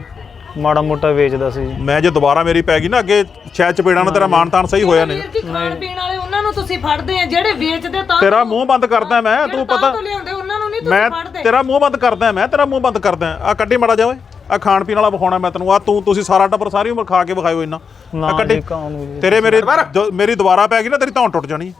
ਮਾੜਾ ਮੋਟਾ ਵੇਚਦਾ ਸੀ ਜੀ। ਮੈਂ ਜੇ ਦੁਬਾਰਾ ਮੇਰੀ ਪੈ ਗਈ ਨਾ ਅੱਗੇ ਸ਼ਾਇਦ ਚਪੇੜਾਂ ਨਾਲ ਤੇਰਾ ਮਾਨ ਤਾਨ ਸਹੀ ਹੋਇਆ ਨਹੀਂ। ਵੀਰ ਜੀ ਖਾਣ ਪੀਣ ਵਾਲੇ ਉਹਨਾਂ ਨੂੰ ਤੁਸੀਂ ਫੜਦੇ ਆ ਜਿਹੜੇ ਵੇਚਦੇ ਤਾਂ ਤੇਰਾ ਮੂੰਹ ਬੰਦ ਕਰਦਾ ਮੈਂ ਤੂੰ ਪਤਾ ਤੋਂ ਲਿਆਉਂਦੇ ਉਹਨਾਂ ਨੂੰ ਨਹੀਂ ਤੁਸੀਂ ਮੈਂ ਫੜਦੇ। ਤੇਰਾ ਮੂੰਹ ਬੰਦ ਕਰਦਾ ਮੈਂ ਤੇਰਾ ਮੂੰਹ ਬੰਦ ਕਰਦਾ ਆ ਕੱਢੀ ਮਾੜਾ ਜਾ ਓਏ ਆ ਖਾਣ ਪੀਣ ਵਾਲਾ ਵਿਖਾਉਣਾ ਮੈਂ ਤੈਨੂੰ ਆ ਤੂੰ ਤੁਸੀਂ ਸਾਰਾ ਟੱਬਰ ਸਾਰੀ ਉਮਰ ਖਾ ਕੇ ਵਿਖਾਇਓ ਇੰਨਾ। ਨਾ ਆ ਕੱਢੀ। ਜੀ। ਤੇਰੇ ਮੇਰੇ ਜੋ ਮੇਰੀ ਦੁਬਾਰਾ ਪੈ ਗਈ ਨਾ ਤੇਰੀ ਧੌਣ ਟੁੱਟ ਜਾਣੀ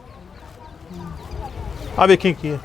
ਆ ਵੇਖੀ ਕੀ ਹੈ।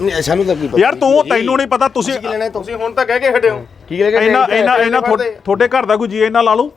ਨਹੀਂ ਸਾਨੂੰ ਤਾਂ ਕੀ ਪਤਾ ਯਾਰ ਤੂੰ ਤੈਨੂੰ ਨਹੀਂ ਪਤਾ ਤੁਸੀਂ ਕੀ ਲੈਣਾ ਤੁਸੀਂ ਹੁਣ ਤਾਂ ਕਹਿ ਕੇ ਹਟੇ ਹੋ। ਕੀ ਲੈ ਕੇ ਇੰਨਾ ਇੰਨਾ ਨਹੀਂ ਇੰਨਾ ਫੜਦੇ। ਤੁਹਾਡੇ ਘਰ ਦਾ ਕੋਈ ਜੀ ਇੰਨਾ ਲਾ ਲੂ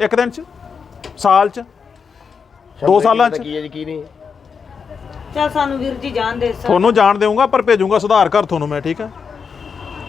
ਇੱਕ ਦਿਨ ਚ? ਸਾਲ ਚ? ਦੋ ਸਾਲਾਂ ਚ? ਕੀ ਹੈ ਜੀ ਕੀ ਨਹੀਂ। ਚੱਲ ਸਾਨੂੰ ਵੀਰ ਜੀ ਜਾਣ ਦੇ ਸਰ। ਤੁਹਾਨੂੰ ਜਾਣ ਦੇਊਂਗਾ ਪਰ ਭੇਜੂੰਗਾ ਸੁਧਾਰ ਘਰ ਤੁਹਾਨੂੰ ਮੈਂ ਠੀਕ ਹੈ?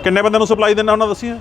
ਕਿੰਨੇ ਬੰਦੇ ਨੂੰ ਸਪਲਾਈ ਦੇਣਾ ਉਹਨਾਂ ਦੱਸੀ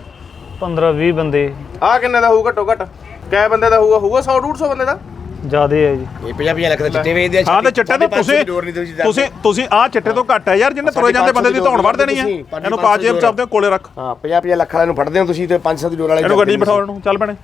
15 20 ਬੰਦੇ। ਆ ਕਿੰਨੇ ਦਾ ਹੋਊ ਘੱਟੋ ਘੱਟ? ਕੈ ਬੰਦੇ ਦਾ ਹੋਊਗਾ ਹੋਊਗਾ 100 150 ਬੰਦੇ ਦਾ? ਜਿਆਦੇ ਹੈ ਜੀ। ਇਹ 50 50 ਲੱਖ ਦਾ ਚਿੱਟੇ ਵੇਚਦੇ ਆ ਹਾਂ ਤੇ ਚਿੱਟੇ ਤੋਂ ਤੁਸੀਂ ਤੁਸੀਂ ਤੁਸੀਂ ਤੁਸੀਂ ਆਹ ਚਿੱਟੇ ਤੋਂ ਘੱਟ ਹੈ ਯਾਰ ਜਿਹਨੇ ਤੁਰੇ ਜਾਂਦੇ ਬੰਦੇ ਦੀ ਧੌਣ ਵੜ ਦੇਣੀ ਹੈ। ਇਹਨੂੰ ਪਾ ਜੇਬ ਚ ਆਪਦੇ ਕੋਲੇ ਰੱਖ। ਹਾਂ 50 50 ਲੱਖ ਵਾਲੇ ਨੂੰ ਫੜਦੇ ਹੋ ਤੁਸੀਂ ਤੇ 500 ਦੀ ਡੋਰ ਵਾਲੇ ਇਹਨੂੰ ਗੱਡੀ ਬਿਠਾਓ ਇਹਨੂੰ ਚੱਲ ਪੈਣੇ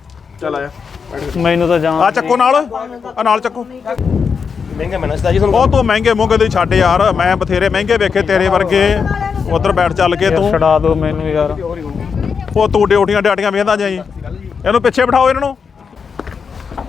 ਚੱਲ ਆਇਆ ਮੈਨੂੰ ਤਾਂ ਜਾਣ ਆ ਚੱਕੋ ਨਾਲ। ਆ ਨਾਲ ਚੱਕੋ। ਮਹਿੰਗਾ ਮੈਂ ਨਸਦਾ ਜੀ ਤੁਹਾਨੂੰ। ਉਹ ਤੂੰ ਮਹਿੰਗੇ ਮੂੰਗੇ ਦੇ ਛੱਡ ਯਾਰ। ਮੈਂ ਬਥੇਰੇ ਮਹਿੰਗੇ ਵੇਖੇ ਤੇਰੇ ਵਰਗੇ। ਉਧਰ ਬੈਠ ਚੱਲ ਕੇ ਤੂੰ। ਛਡਾ ਦਿਓ ਮੈਨੂੰ ਯਾਰ। ਉਹ ਤੂੰ ਡਿਊਟੀਆਂ ਡਾਟੀਆਂ ਵੇਂਦਾ ਜਾਈ। ਇਹਨੂੰ ਪਿੱਛੇ ਬਿਠਾਓ ਇਹਨਾਂ ਨੂੰ।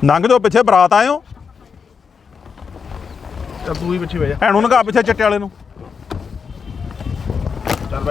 ਲੰਘ ਜਾਓ ਪਿੱਛੇ ਬਰਾਤ ਆਇਓ ਚੱਲ ਤੂੰ ਹੀ ਪਿੱਛੇ ਬਹਿ ਜਾ। ਇਹਨੂੰ ਨਗਾ ਪਿੱਛੇ ਚਿੱਟੇ ਵਾਲੇ ਨੂੰ।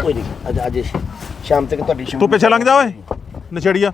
ਕੋਈ ਨਹੀਂ ਅੱਜ ਅੱਜ ਸ਼ਾਮ ਤੱਕ ਤੁਹਾਡੀ ਸ਼ੂਟ ਤੂੰ ਪਿੱਛੇ ਲੰਘ ਜਾ ਓਏ ਨਛੜੀਆ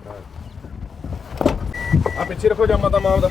ਆ ਪਿੱਛੇ ਰੱਖੋ ਜਾਮਾ ਤਾਂ ਮਾਂ ਦਾ।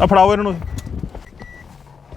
ਆ ਫੜਾਓ ਇਹਨਾਂ ਨੂੰ।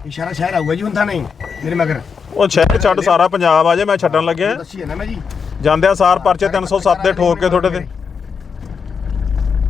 ਇਸ਼ਾਰਾ ਸ਼ਹਿਰ ਆਊਗਾ ਜੀ ਹੁਣ ਤਾਂ ਨਹੀਂ ਮੇਰੇ ਮਗਰ। ਉਹ ਸ਼ਹਿਰ ਛੱਡ ਸਾਰਾ ਪੰਜਾਬ ਆ ਜਾ ਮੈਂ ਛੱਡਣ ਲੱਗਿਆ। ਦੱਸੀ ਨਾ ਮੈਂ ਜੀ। ਜਾਂਦਿਆਂ ਸਾਰ ਪਰਚੇ 307 ਦੇ ਠੋਕ ਕੇ ਤੁਹਾਡੇ ਤੇ।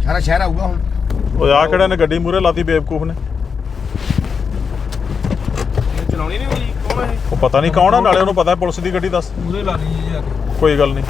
ਸਾਰਾ ਸ਼ਹਿਰ ਆਊਗਾ ਹੁਣ। ਉਹ ਆ ਕਿਹੜਾ ਨੇ ਗੱਡੀ ਮੂਰੇ ਲਾਤੀ ਬੇਵਕੂਫ ਨੇ? ਚਲਾਉਣੀ ਨਹੀਂ ਹੋਈ ਕੌਣ ਹੈ ਉਹ ਪਤਾ ਨਹੀਂ ਕੌਣ ਆ ਨਾਲੇ ਉਹਨੂੰ ਪਤਾ ਪੁਲਿਸ ਦੀ ਗੱਡੀ ਦੱਸ। ਮੂਰੇ ਲਾ ਲਈ ਜੀ ਕੋਈ ਗੱਲ ਨਹੀਂ।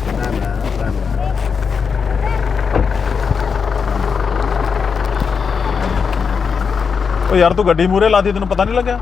ਉਹ ਯਾਰ ਤੂੰ ਗੱਡੀ ਮੂਰੇ ਲਾਤੀ ਤੈਨੂੰ ਪਤਾ ਨਹੀਂ ਲੱਗਿਆ?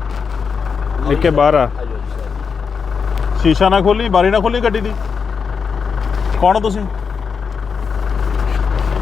ਲਿਖ ਕੇ ਬਾਹਰ ਆ। ਸ਼ੀਸ਼ਾ ਨਾ ਖੋਲੀ ਬਾਰੀ ਨਾ ਖੋਲੀ ਗੱਡੀ ਦੀ। ਕੌਣ ਹੋ ਤੁਸੀਂ?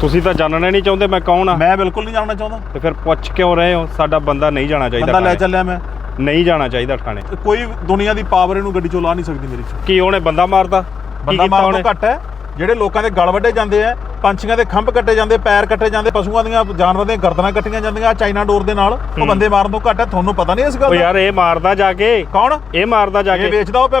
ਤੁਸੀਂ ਤਾਂ ਜਾਣਨਾ ਨਹੀਂ ਚਾਹੁੰਦੇ ਮੈਂ ਕੌਣ ਆ? ਮੈਂ ਬਿਲਕੁਲ ਨਹੀਂ ਜਾਣਨਾ ਚਾਹੁੰਦਾ। ਤੇ ਫਿਰ ਪੁੱਛ ਕਿਉਂ ਰਹੇ ਹੋ? ਸਾਡਾ ਬੰਦਾ ਨਹੀਂ ਜਾਣਾ ਚਾਹੀਦਾ ਬੰਦਾ ਲੈ ਥਾਣੇ। ਚੱਲਿਆ ਮੈਂ। ਨਹੀਂ ਜਾਣਾ ਚਾਹੀਦਾ ਥਾਣੇ। ਕੋਈ ਦੁਨੀਆ ਦੀ ਪਾਵਰ ਇਹਨੂੰ ਗੱਡੀ ਚੋਂ ਲਾ ਨਹੀਂ ਸਕਦੀ ਮੇਰੀ ਚ। ਕੀ ਉਹਨੇ ਬੰਦਾ ਮਾਰਦਾ ਬੰਦਾ ਉਹਨੇ? ਤੋਂ ਘੱਟ ਹੈ। ਜਿਹੜੇ ਲੋਕਾਂ ਦੇ ਗਲ ਵੱਡੇ ਜਾਂਦੇ ਆ ਪੰਛੀਆਂ ਦੇ ਖੰਭ ਕੱਟੇ ਜਾਂਦੇ ਪੈਰ ਕੱਟੇ ਜਾਂਦੇ ਪਸ਼ੂਆਂ ਦੀਆਂ ਜਾਨਵਰਾਂ ਦੀਆਂ ਗਰਦਨਾਂ ਕੱਟੀਆਂ ਜਾਂਦੀਆਂ ਆਹ ਚਾਈਨਾ ਡੋਰ ਦੇ ਨਾਲ ਉਹ ਬੰਦੇ ਮਾਰਨ ਤੋਂ ਘੱਟ ਹੈ। ਤੁਹਾਨੂੰ ਪਤਾ ਨਹੀਂ ਇਸ ਉਹ ਗੱਲ ਦਾ? ਯਾਰ ਇਹ ਮਾਰਦਾ ਜਾ ਕੇ। ਕੌਣ? ਇਹ ਮਾਰਦਾ ਜਾ ਇਹ ਕੇ। ਵੇਚਦਾ ਉਹ ਪਿਆ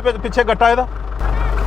ਪਿ- ਪਿੱਛੇ ਗੱਟਾ ਇਹਦਾ।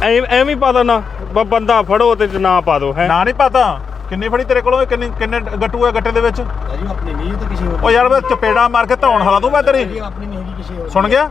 ਐਵੇਂ ਐਵੇਂ ਪਾ ਦੋ ਨਾ ਬ- ਬੰਦਾ ਫੜੋ ਤੇ ਨਾ ਪਾ ਦੋ ਹੈ। ਨਾ ਨਹੀਂ ਪਤਾ। ਕਿੰਨੀ ਫੜੀ ਤੇਰੇ ਕੋਲੋਂ? ਇਹ ਕਿੰਨੀ ਕਿੰਨੇ ਗੱਟੂ ਹੈ ਗੱਟੇ ਦੇ ਵਿੱਚ? ਜੀ ਆਪਣੀ ਨਹੀਂ ਤਾਂ ਕਿਸੇ ਹੋਰ ਉਹ ਯਾਰ ਮੈਂ ਚਪੇੜਾ ਮਾਰ ਕੇ ਧੌਣ ਹਲਾ ਦੂੰ ਮੈਂ ਤੇਰੀ। ਆਪਣੀ ਨਹੀਂ ਹੈਗੀ ਕਿਸੇ ਹੋਰ ਸੁਣ ਗਿਆ?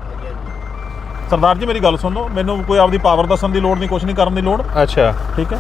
ਸਰਦਾਰ ਜੀ ਮੇਰੀ ਗੱਲ ਸੁਣ। ਲਓ ਮੈਨੂੰ ਕੋਈ ਆਪਦੀ ਪਾਵਰ ਦੱਸਣ ਦੀ ਲੋੜ ਨਹੀਂ ਕੁਝ ਨਹੀਂ ਕਰਨ ਦੀ ਲੋੜ। ਅੱਛਾ। ਠੀਕ ਹੈ?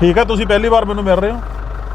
ਠੀਕ ਹੈ ਤੁਸੀਂ ਪਹਿਲੀ ਵਾਰ ਮੈਨੂੰ ਮਿਲ ਰਹੇ ਹੋ।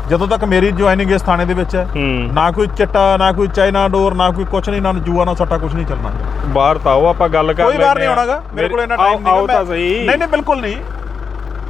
ਜਦੋਂ ਤੱਕ ਮੇਰੀ ਜੁਆਇਨਿੰਗ ਇਸ ਥਾਣੇ ਦੇ ਵਿੱਚ ਹੈ ਹੂੰ। ਨਾ ਕੋਈ ਚਿੱਟਾ ਨਾ ਕੋਈ ਚਾਈਨਾ ਡੋਰ ਨਾ ਕੋਈ ਕੁਛ ਨਹੀਂ ਨਾ ਜੂਆ ਨਾ ਸੱਟਾ ਕੁਛ ਨਹੀਂ ਚੱਲਣਾ। ਬਾਹਰ ਤਾਂ ਆਓ ਆਪਾਂ ਗੱਲ ਕਰ ਕੋਈ ਬਾਹਰ ਲੈਂਦੇ ਨਹੀਂ ਆ। ਆਉਣਾਗਾ। ਮੇਰੇ ਕੋਲ ਇੰਨਾ ਆਓ- ਟਾਈਮ ਨਹੀਂ ਆਓ ਤਾਂ ਸਹੀ। ਨਹੀਂ ਨਹੀਂ ਬਿਲਕੁਲ ਨਹੀਂ।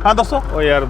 ਹਾਂ ਦੱਸੋ। ਓ ਯਾਰ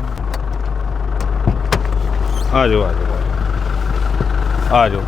ਆ ਜਾਓ ਆ ਜਾਓ ਆ ਜਾਓ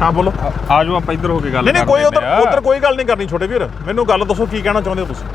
ਹਾਂ ਬੋਲੋ। ਆ ਜਾਓ ਆਪਾਂ ਇੱਧਰ ਹੋ ਕੇ ਗੱਲ ਨਹੀਂ ਨਹੀਂ ਕੋਈ ਉਧਰ। ਉਧਰ ਕੋਈ ਗੱਲ ਨਹੀਂ ਕਰਨੀ ਛੋਟੇ ਵੀਰ। ਮੈਨੂੰ ਗੱਲ ਦੱਸੋ ਕੀ ਕਹਿਣਾ ਚਾਹੁੰਦੇ ਹੋ ਤੁਸੀਂ?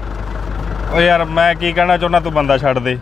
ਓ ਯਾਰ ਮੈਂ ਕੀ ਕਹਿਣਾ ਚਾਹੁੰਦਾ ਤੂੰ ਬੰਦਾ ਛੱਡ ਦੇ।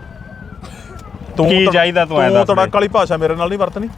ਤੂੰ ਕੀ ਚਾਹੀਦਾ ਤੂੰ ਐਂ ਦੱਸ ਤੂੰ। ਤੜਕ ਵਾਲੀ ਭਾਸ਼ਾ ਮੇਰੇ ਨਾਲ ਨਹੀਂ ਵਰਤਣੀ।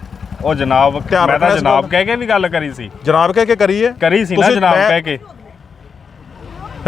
ਉਹ ਜਨਾਬ ਮੈਂ ਤਾਂ ਜਨਾਬ ਕਹਿ ਕੇ ਵੀ ਗੱਲ ਕਰੀ ਸੀ। ਜਨਾਬ ਕਹਿ ਕੇ ਕਰੀਏ ਕਰੀ ਸੀ ਨਾ ਜਨਾਬ ਕਹਿ ਕੇ।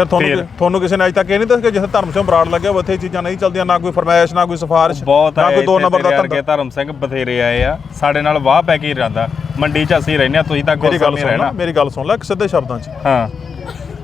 ਫਿਰ ਤੁਹਾਨੂੰ? ਤੁਹਾਨੂੰ ਕਿਸੇ ਨੇ ਅਜ ਤੱਕ ਇਹ ਨਹੀਂ ਦੱਸਿਆ ਕਿ ਜਿੱਥੇ ਧਰਮ ਸਿੰਘ ਬਰਾੜ ਲੱਗਿਆ ਉੱਥੇ ਚੀਜ਼ਾਂ ਨਹੀਂ ਚੱਲਦੀਆਂ ਨਾ ਕੋਈ ਫਰਮਾਇਸ਼ ਨਾ ਕੋਈ ਸਿਫਾਰਿਸ਼ ਬਹੁਤ ਨਾ ਕੋਈ ਦੋ ਨੰਬਰ ਦਾ ਧੰਦਾ। ਧਰਮ ਸਿੰਘ ਬਥੇਰੇ ਆਏ ਆ। ਸਾਡੇ ਨਾਲ ਵਾਹ ਪੈ ਕੇ ਹੀ ਰਹਿੰਦਾ। ਮੰਡੀ 'ਚ ਅਸੀਂ ਰਹਿੰਦੇ ਆ ਤੁਸੀਂ ਤਾਂ ਗੁੱਸਾ ਗੱਲ ਰਹਿਣਾ। ਮੇਰੀ ਗੱਲ ਸੁਣ ਲੈ ਇੱਕ ਸਿੱਧੇ ਸ਼ਬਦਾਂ 'ਚ। ਹਾਂ।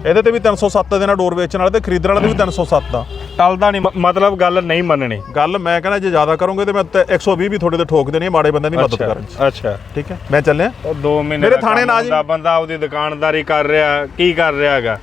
ਇਹਦੇ ਤੇ ਵੀ 307 ਦੇ ਨਾਲ ਡੋਰ ਵੇਚਣ ਵਾਲੇ ਤੇ ਖਰੀਦਣ ਵਾਲੇ ਤੇ ਵੀ 307 ਦਾ ਟਲਦਾ ਨਹੀਂ। ਮਤਲਬ ਗੱਲ ਨਹੀਂ ਮੰਨਣੀ। ਗੱਲ ਮੈਂ ਕਹਿੰਦਾ ਜੇ ਜ਼ਿਆਦਾ ਕਰੋਗੇ ਤੇ ਮੈਂ ਉੱਤੇ 120 ਵੀ ਤੁਹਾਡੇ ਤੇ ਠੋਕ ਦੇਣੀ ਮਾੜੇ ਬੰਦੇ ਦੀ ਮਦਦ ਕਰਨ ਚ। ਅੱਛਾ। ਠੀਕ ਹੈ? ਮੈਂ ਚੱਲਿਆ? ਉਹ 2 ਮਹੀਨੇ ਮੇਰੇ ਥਾਣੇ ਨਾ ਜੀ। ਬੰਦਾ ਉਹਦੀ ਦੁਕਾਨਦਾਰੀ ਕਰ ਰਿਹਾ ਕੀ ਕਰ ਰਿਹਾ ਹੈਗਾ?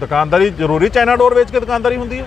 ਦੁਕਾਨਦਾਰੀ ਜ਼ਰੂਰੀ ਚਾਈਨਾ ਡੋਰ ਵੇਚ ਕੇ ਦੁਕਾਨਦਾਰੀ ਹੁੰਦੀ ਹੈ।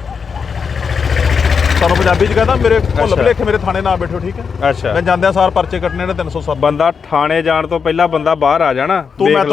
ਤੁਹਾਨੂੰ ਪੰਜਾਬੀ ਚ ਕਹਦਾ ਮੇਰੇ ਭੁੱਲ। ਭੁਲੇਖੇ ਮੇਰੇ ਥਾਣੇ ਨਾ ਬੈਠੋ ਠੀਕ ਹੈ? ਅੱਛਾ। ਮੈਂ ਜਾਂਦਿਆਂ ਸਾਰ ਪਰਚੇ ਕੱਟਣੇ ਨੇ 307 ਬੰਦਾ ਥਾਣੇ ਜਾਣ ਤੋਂ ਪਹਿਲਾਂ ਬੰਦਾ ਬਾਹਰ ਆ ਜਾਣਾ ਤੂੰ ਮੈਂ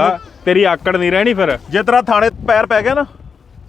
ਤੇਰੀ ਆਕੜ ਨਹੀਂ ਰਹਿਣੀ ਫਿਰ। ਜੇ ਤੇਰਾ ਥਾਣੇ ਪੈਰ ਪੈ ਗਿਆ ਨਾ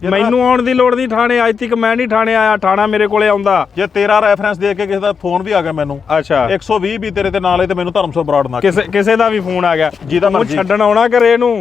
ਮੈਨੂੰ ਆਉਣ ਦੀ ਲੋੜ ਨਹੀਂ ਥਾਣੇ ਅੱਜ ਤੱਕ ਮੈਂ ਨਹੀਂ ਥਾਣੇ ਆਇਆ ਥਾਣਾ ਮੇਰੇ ਕੋਲੇ ਆਉਂਦਾ। ਜੇ ਤੇਰਾ ਰੈਫਰੈਂਸ ਦੇ ਕੇ ਕਿਸੇ ਦਾ ਫੋਨ ਵੀ ਆ ਗਿਆ ਮੈਨੂੰ ਅੱਛਾ। 120 ਵੀ ਤੇਰੇ ਤੇ ਨਾਲ ਹੈ ਤੇ ਮੈਨੂੰ ਧਰਮਸਰ ਬਰਾੜ ਨਾ ਕਿਸੇ ਕਿਸੇ ਦਾ ਵੀ ਫੋਨ ਆ ਗਿਆ। ਜਿਹਦਾ ਮਰਜ਼ੀ। ਛੱਡਣ ਆਉਣਾ ਘਰੇ ਇਹਨੂੰ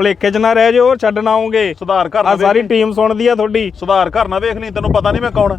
ਭਲੇਖੇ 'ਚ ਨਾ ਰਹਿ ਜਿਓ ਛੱਡਣ ਆਉਂਗੇ ਸੁਧਾਰ ਘਰ ਆ ਸਾਰੀ ਟੀਮ ਸੁਣਦੀ ਆ ਤੁਹਾਡੀ। ਸੁਧਾਰ ਘਰ ਨਾ ਵੇਖ ਲਈ ਤੈਨੂੰ ਪਤਾ ਨਹੀਂ ਮੈਂ ਕੌਣ।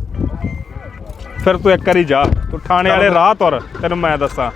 ਫਿਰ ਤੂੰ ਇੱਕ ਵਾਰੀ ਜਾ ਤੂੰ ਥਾਣੇ ਵਾਲੇ ਰਾਹ ਤੁਰ ਤੈਨੂੰ ਮੈਂ ਦੱਸਾਂ।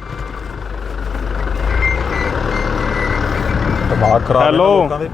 ਦਿਮਾਗ ਖਰਾਬ ਹੈ Hello? ਲੋਕਾਂ ਦੇ।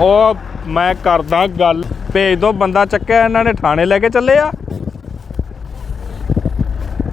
ਉਹ ਮੈਂ ਕਰਦਾ ਗੱਲ ਭੇਜ ਦੋ ਬੰਦਾ ਚੱਕਿਆ ਇਹਨਾਂ ਨੇ ਥਾਣੇ ਲੈ ਕੇ ਚੱਲੇ ਆ।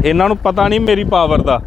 ਇਹਨਾਂ ਨੂੰ ਪਤਾ ਨਹੀਂ ਮੇਰੀ ਪਾਵਰ ਦਾ।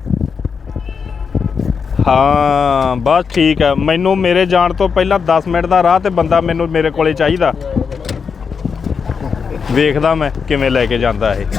ਹਾਂ, ਬਸ ਠੀਕ ਹੈ ਮੈਨੂੰ ਮੇਰੇ ਜਾਣ ਤੋਂ ਪਹਿਲਾਂ 10 ਮਿੰਟ ਦਾ ਰਾਹ ਤੇ ਬੰਦਾ ਮੈਨੂੰ ਮੇਰੇ ਕੋਲੇ ਚਾਹੀਦਾ। ਵੇਖਦਾ ਮੈਂ ਕਿਵੇਂ ਲੈ ਕੇ ਜਾਂਦਾ ਇਹ।